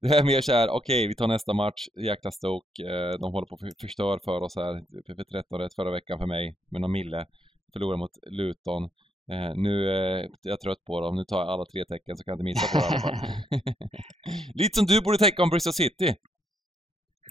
det är mer såhär, okej okay, vi tar nästa match, jäkla Stoke, eh, de håller på att förstör för oss här, för 13 rätt förra veckan för mig, med någon mille. Förlorar mot Luton. Eh, nu är jag trött på dem, nu tar jag alla tre tecken så kan jag inte missa på det i alla fall. Lite som du borde tänka om Bristol City.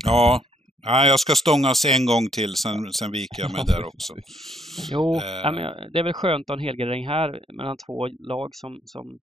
Ja, Nej, jag ska stångas en gång till, sen, sen viker jag mig där också. Jo, äh, det är väl skönt att ha en helgardering här mellan två lag som, som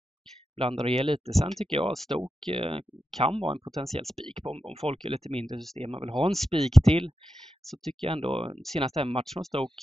blandar och ger lite. Sen tycker jag att Stoke eh, kan vara en potentiell spik om, om folk är lite mindre system. Man vill ha en spik till så tycker jag ändå senaste matchen från Stoke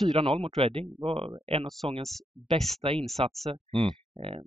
4-0 mot Reading var en av säsongens bästa insatser. Mm. Eh,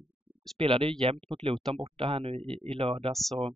spelade ju jämnt mot Luton borta här nu i, i lördags och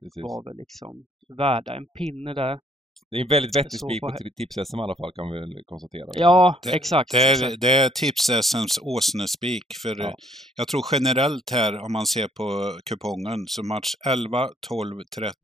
Precis. var väl liksom värda en pinne där. Det är en väldigt vettig spik på, på tips-SM i alla fall kan vi väl konstatera. Ja, det, exakt. Det är, det är tips-SMs åsnespik. För ja. jag tror generellt här, om man ser på kupongen, så match 11, 12, 13,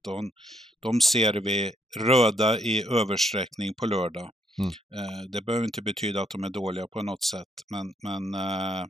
de ser vi röda i översträckning på lördag. Mm. Eh, det behöver inte betyda att de är dåliga på något sätt, men, men eh,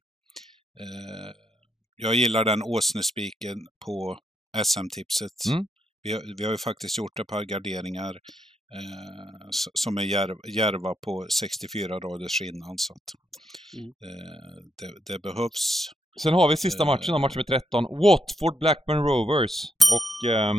eh, jag gillar den åsnespiken på SM-tipset. Mm. Vi, vi, har ju faktiskt gjort ett par garderingar eh, som är järv, järva på 64 raders innan. Så att, mm. eh, det, det, behövs. Sen har vi sista matchen, match med 13. Watford Blackburn Rovers. Och ehm,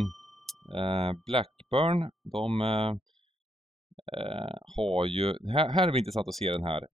eh, Blackburn, de eh, eh, har ju... Här, här är det intressant att se den här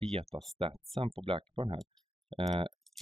betastatsen på Blackburn här.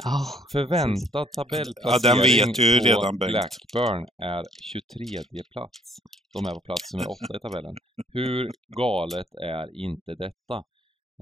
Oh, Förväntad tabellplacering ja, den vet ju redan, Bengt. Blackburn är 23 plats. De är på plats nummer 8 i tabellen. Hur galet är inte detta?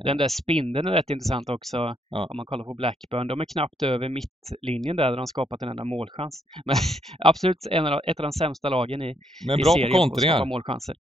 Den där spindeln är rätt intressant också ja. om man kollar på Blackburn. De är knappt över mittlinjen där, där de skapat en enda målchans. Men absolut en av, ett av de sämsta lagen i, Men bra i serien på kontringar. på att målchanser.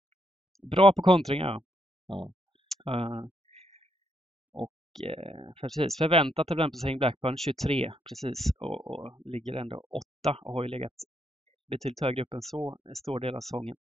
Bra på kontringar, ja. Uh, Eh, precis, förväntat tabellplacering Blackburn 23 precis och, och, ligger ändå 8 och har ju legat betydligt högre upp än så stor del av säsongen.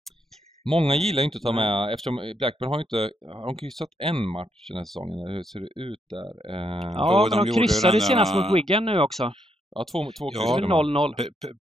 Många gillar ju inte att ta med, eftersom Blackburn har ju inte, har de kryssat en match den här säsongen, hur ser det ut där? Eh, ja, men de, de kryssade senast mot Wigan nu också. Ja, två, två ja, 0-0.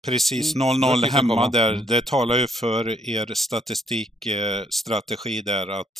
Precis, 0-0 mm. hemma där. Mm. Det talar ju för er statistikstrategi eh, där att Eh,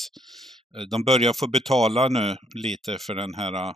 de börjar få betala nu lite för den här eh,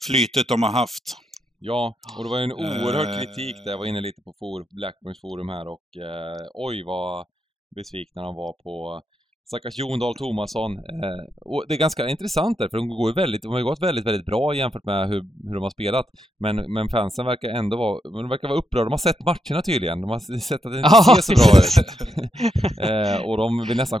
flytet de har haft. Ja, och det var ju en oerhörd kritik där. Jag var inne lite på for, Blackburns forum här och eh, oj vad besvikna de var på stackars Jon Dahl Tomasson. Eh, och det är ganska intressant där, för de går väldigt, de har ju gått väldigt, väldigt bra jämfört med hur, hur de har spelat. Men, men fansen verkar ändå vara, de verkar vara upprörda. De har sett matcherna tydligen. De har sett att det inte ser så bra ut. eh, och de vill nästan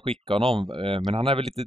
skicka honom. Eh, men han är väl lite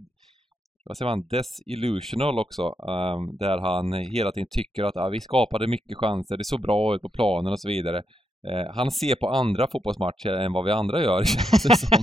vad säger man, desillusional också. Um, där han hela tiden tycker att ah, vi skapade mycket chanser, det såg bra ut på planen och så vidare. Uh, han ser på andra fotbollsmatcher än vad vi andra gör, känns det som.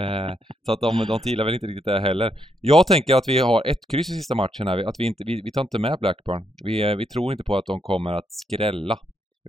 uh, så att de, de gillar väl inte riktigt det heller. Jag tänker att vi har ett kryss i sista matchen här, att vi inte, vi, vi tar inte med Blackburn. Vi, eh, vi tror inte på att de kommer att skrälla.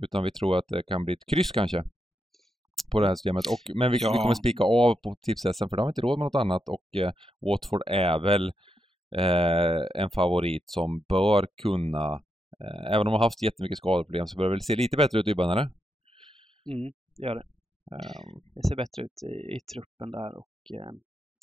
Utan vi tror att det kan bli ett kryss kanske på det här systemet. Och, men vi, ja. vi kommer spika av på tipsessen för de har inte råd med något annat och eh, Watford är väl eh, en favorit som bör kunna, eh, även om de har haft jättemycket skadeproblem så bör det väl se lite bättre ut i Dybban, eller? Mm, det gör det. Um, det ser bättre ut i, i truppen där och eh,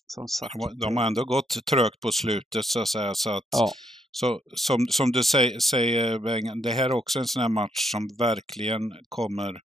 som sagt. De har ändå gått trögt på slutet så att säga. Så att, ja. Så, som, som du säger, säger Bengen, det här är också en sån här match som verkligen kommer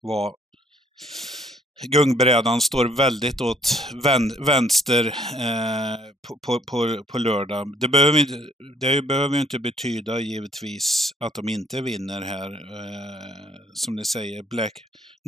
vara gungbrädan står väldigt åt vän, vänster eh, på, på, på, på, lördag. Det behöver, inte, det behöver inte betyda givetvis att de inte vinner här. Eh, som ni säger, Black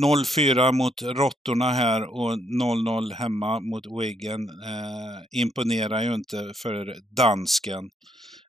0-4 mot Råttorna här och 0-0 hemma mot Wiggen. Eh, imponerar ju inte för dansken.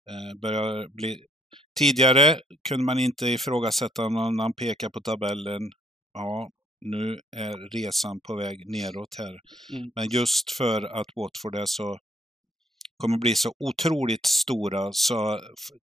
Eh, börjar bli... Tidigare kunde man inte ifrågasätta någon när han pekar på tabellen. Ja, nu är resan på väg neråt här. Mm. Men just för att Watford är så kommer bli så otroligt stora så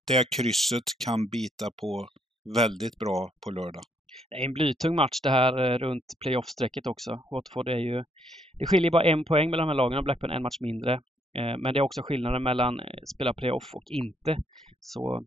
det krysset kan bita på väldigt bra på lördag. Det är en blytung match det här eh, runt playoff-strecket också. Watford är ju... Det skiljer bara en poäng mellan de här lagen och Blackburn en match mindre. Eh, men det är också skillnaden mellan eh, spela playoff och inte. Så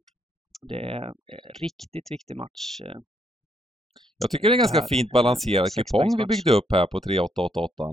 det är en riktigt viktig match jag tycker det är en ganska fint balanserad kupong vi byggde upp här på 3888.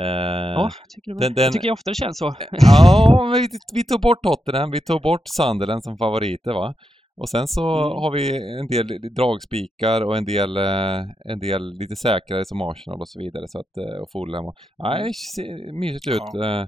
Uh, ja, tycker du den, den, jag tycker jag ofta det känns så. ja, vi, vi tog bort Tottenham, vi tog bort Sunderland som favoriter va. Och sen så mm. har vi en del dragspikar och en del, eh, en del lite säkrare som Arsenal och så vidare. Så att, eh, och Fulham och... Nej, mm. ser mysigt ut. Ja. Eh,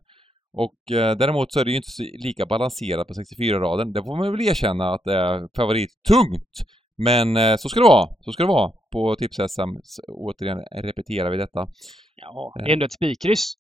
och däremot så är det ju inte lika balanserat på 64-raden. Det får man väl erkänna att det är favorittungt. Men så ska det vara. Så ska det vara på Tips-SM. Återigen repeterar vi detta. Ja, det är ändå ett spikkryss.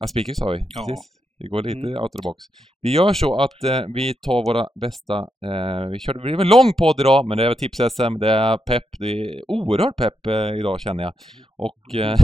Ja, spikkryss har vi. Ja. Precis. Vi går lite mm. out of the box. Vi gör så att eh, vi tar våra bästa... Eh, vi körde, det blev en lång podd idag, men det är tips-SM, det är pepp, det är oerhört pepp eh, idag känner jag. Och eh,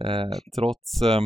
eh, trots eh,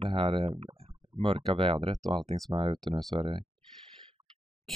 det här mörka vädret och allting som är ute nu så är det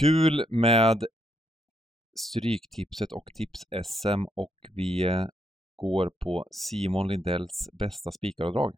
kul med Stryktipset och Tips-SM och vi eh, går på Simon Lindells bästa spikaravdrag.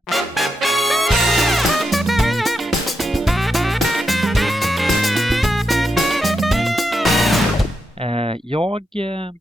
Eh, jag, eh,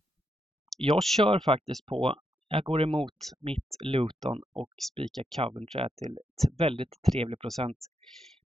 jag kör faktiskt på, jag går emot mitt Luton och spikar Coventry till väldigt trevlig procent.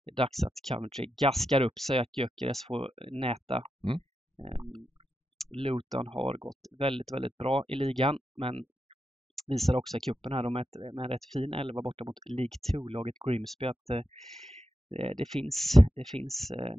Det är dags att Coventry gaskar upp sig, att Gyökeres får näta. Mm. Ehm, Luton har gått väldigt, väldigt bra i ligan, men visar också i cupen här med, ett, med en rätt fin 11 borta mot League 2-laget Grimsby att eh, det, det, finns, det finns eh,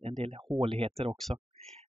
en del håligheter också.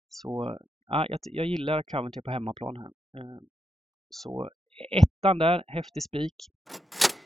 Så ja, jag, jag gillar Coventry på hemmaplan här. Eh, så ettan där, häftig spik.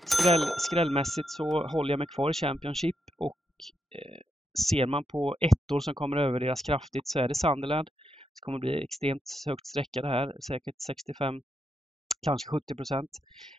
Skräll, skrällmässigt så håller jag mig kvar i Championship och eh, ser man på ettor som kommer övervärderas kraftigt så är det Sunderland. Det kommer bli extremt högt sträckade här, säkert 65 kanske 70%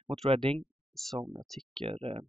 mot Reading som jag tycker eh,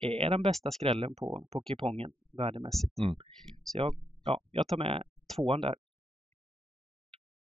är den bästa skrällen på, på kupongen värdemässigt. Mm. Så jag, ja, jag tar med tvåan där.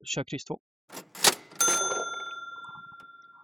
Kör kryss två.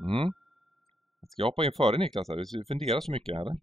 Mm. Ska jag hoppa in före Niklas här? Du funderar så mycket eller?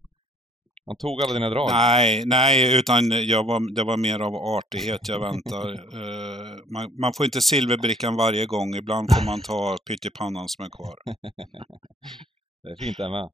Han tog alla dina drag? Nej, nej, utan jag var, det var mer av artighet jag väntar. uh, man, man, får inte silverbrickan varje gång, ibland får man ta pyttipannan som är kvar. det är fint det med.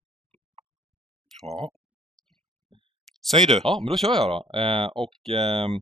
Ja. Säg du. Ja, men då kör jag då. Uh, och uh,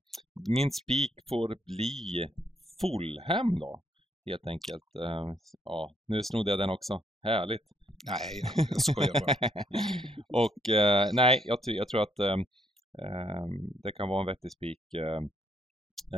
min spik får bli Fulham då. Helt enkelt. ja, nu snodde jag den också. Härligt. Nej, jag skojar bara. och eh, nej, jag, jag, tror att eh, det kan vara en vettig spik. Eh,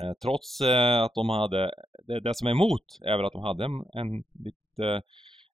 eh trots eh, att de hade, det, det, som är emot är väl att de hade en, en, lite,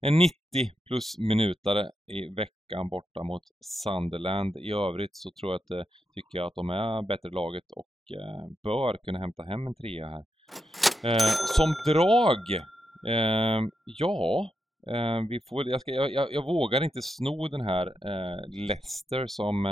en 90 plus minutare i veckan borta mot Sunderland. I övrigt så tror jag att, eh, tycker jag att de är bättre laget och bör kunna hämta hem en trea här. som drag, ja, Eh, vi får, jag, ska, jag, jag, jag, vågar inte sno den här eh, Leicester som,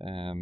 eh,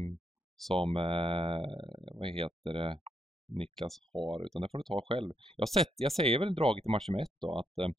som, eh, vad heter det, Niklas har, utan det får du ta själv. Jag, sett, jag säger väl draget i match nummer ett då, att eh,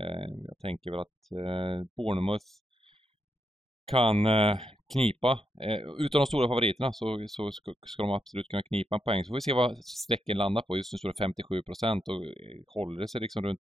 eh, jag tänker väl att eh, Bournemouth kan eh, knipa. Eh, utan de stora favoriterna så, så ska, ska, de absolut kunna knipa en poäng. Så får vi se vad strecken landar på. Just nu står det 57 procent och eh, håller det sig liksom runt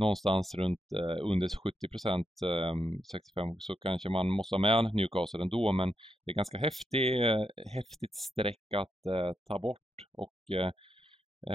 någonstans runt eh, under 70 procent, eh, 65, så kanske man måste ha med Newcastle ändå, men det är ganska häftig, eh, häftigt streck att eh, ta bort och eh,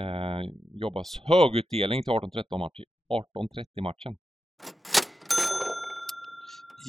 eh, jobbas högutdelning till 18-13 match, 18-30 matchen.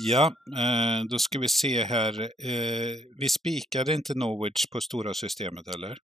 Ja, eh, då ska vi se här. Eh, vi spikade inte Norwich på stora systemet, eller?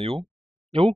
jo. Jo,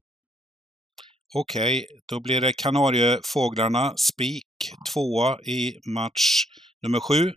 Okej, okay, då blir det Kanariefåglarna spik tvåa i match nummer sju.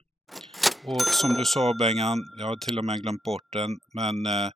Och som du sa Bengan, jag har till och med glömt bort den, men eh,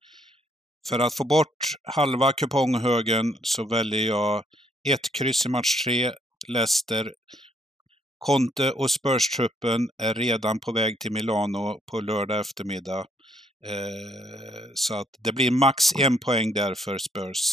för att få bort halva kuponghögen så väljer jag ett kryss i match tre, Leicester. Conte och Spurs-truppen är redan på väg till Milano på lördag eftermiddag. Eh, så att det blir max en poäng där för Spurs.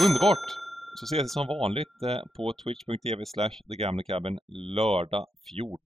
Underbart! Så ses vi som vanligt eh, på twitch.tv slash thegamlecabin lördag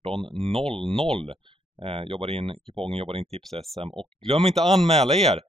14.00. Eh, jobbar in kupongen, jobbar in tips-SM och glöm inte anmäla er!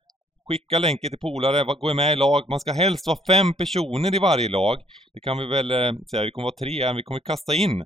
Skicka länken till polare, gå med i lag. Man ska helst vara fem personer i varje lag. Det kan vi väl eh, säga, vi kommer vara tre, vi kommer kasta in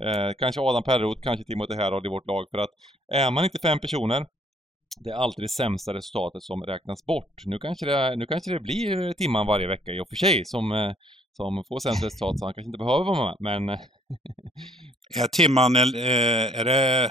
Eh, kanske Adam Perroth, kanske Timothy Herald i vårt lag för att är man inte fem personer det är alltid det sämsta resultatet som räknas bort. Nu kanske det, nu kanske det blir Timman varje vecka i och för sig som, eh, som får sämst resultat så han kanske inte behöver vara med, men... är Timman, är, är det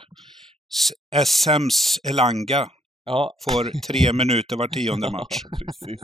SMs Elanga? Ja. Får tre minuter var tionde match. Ja, precis.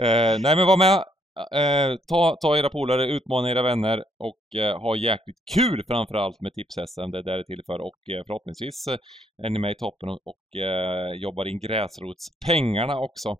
Eh, nej men var med, eh, ta, ta era polare, utmana era vänner och eh, ha jäkligt kul framförallt med Tips-SM, det är där det är till för och eh, förhoppningsvis eh, är ni med i toppen och, och eh, jobbar in gräsrotspengarna också.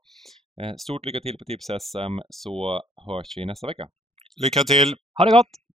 stort lycka till på Tips-SM så hörs vi nästa vecka. Lycka till! Ha det gott!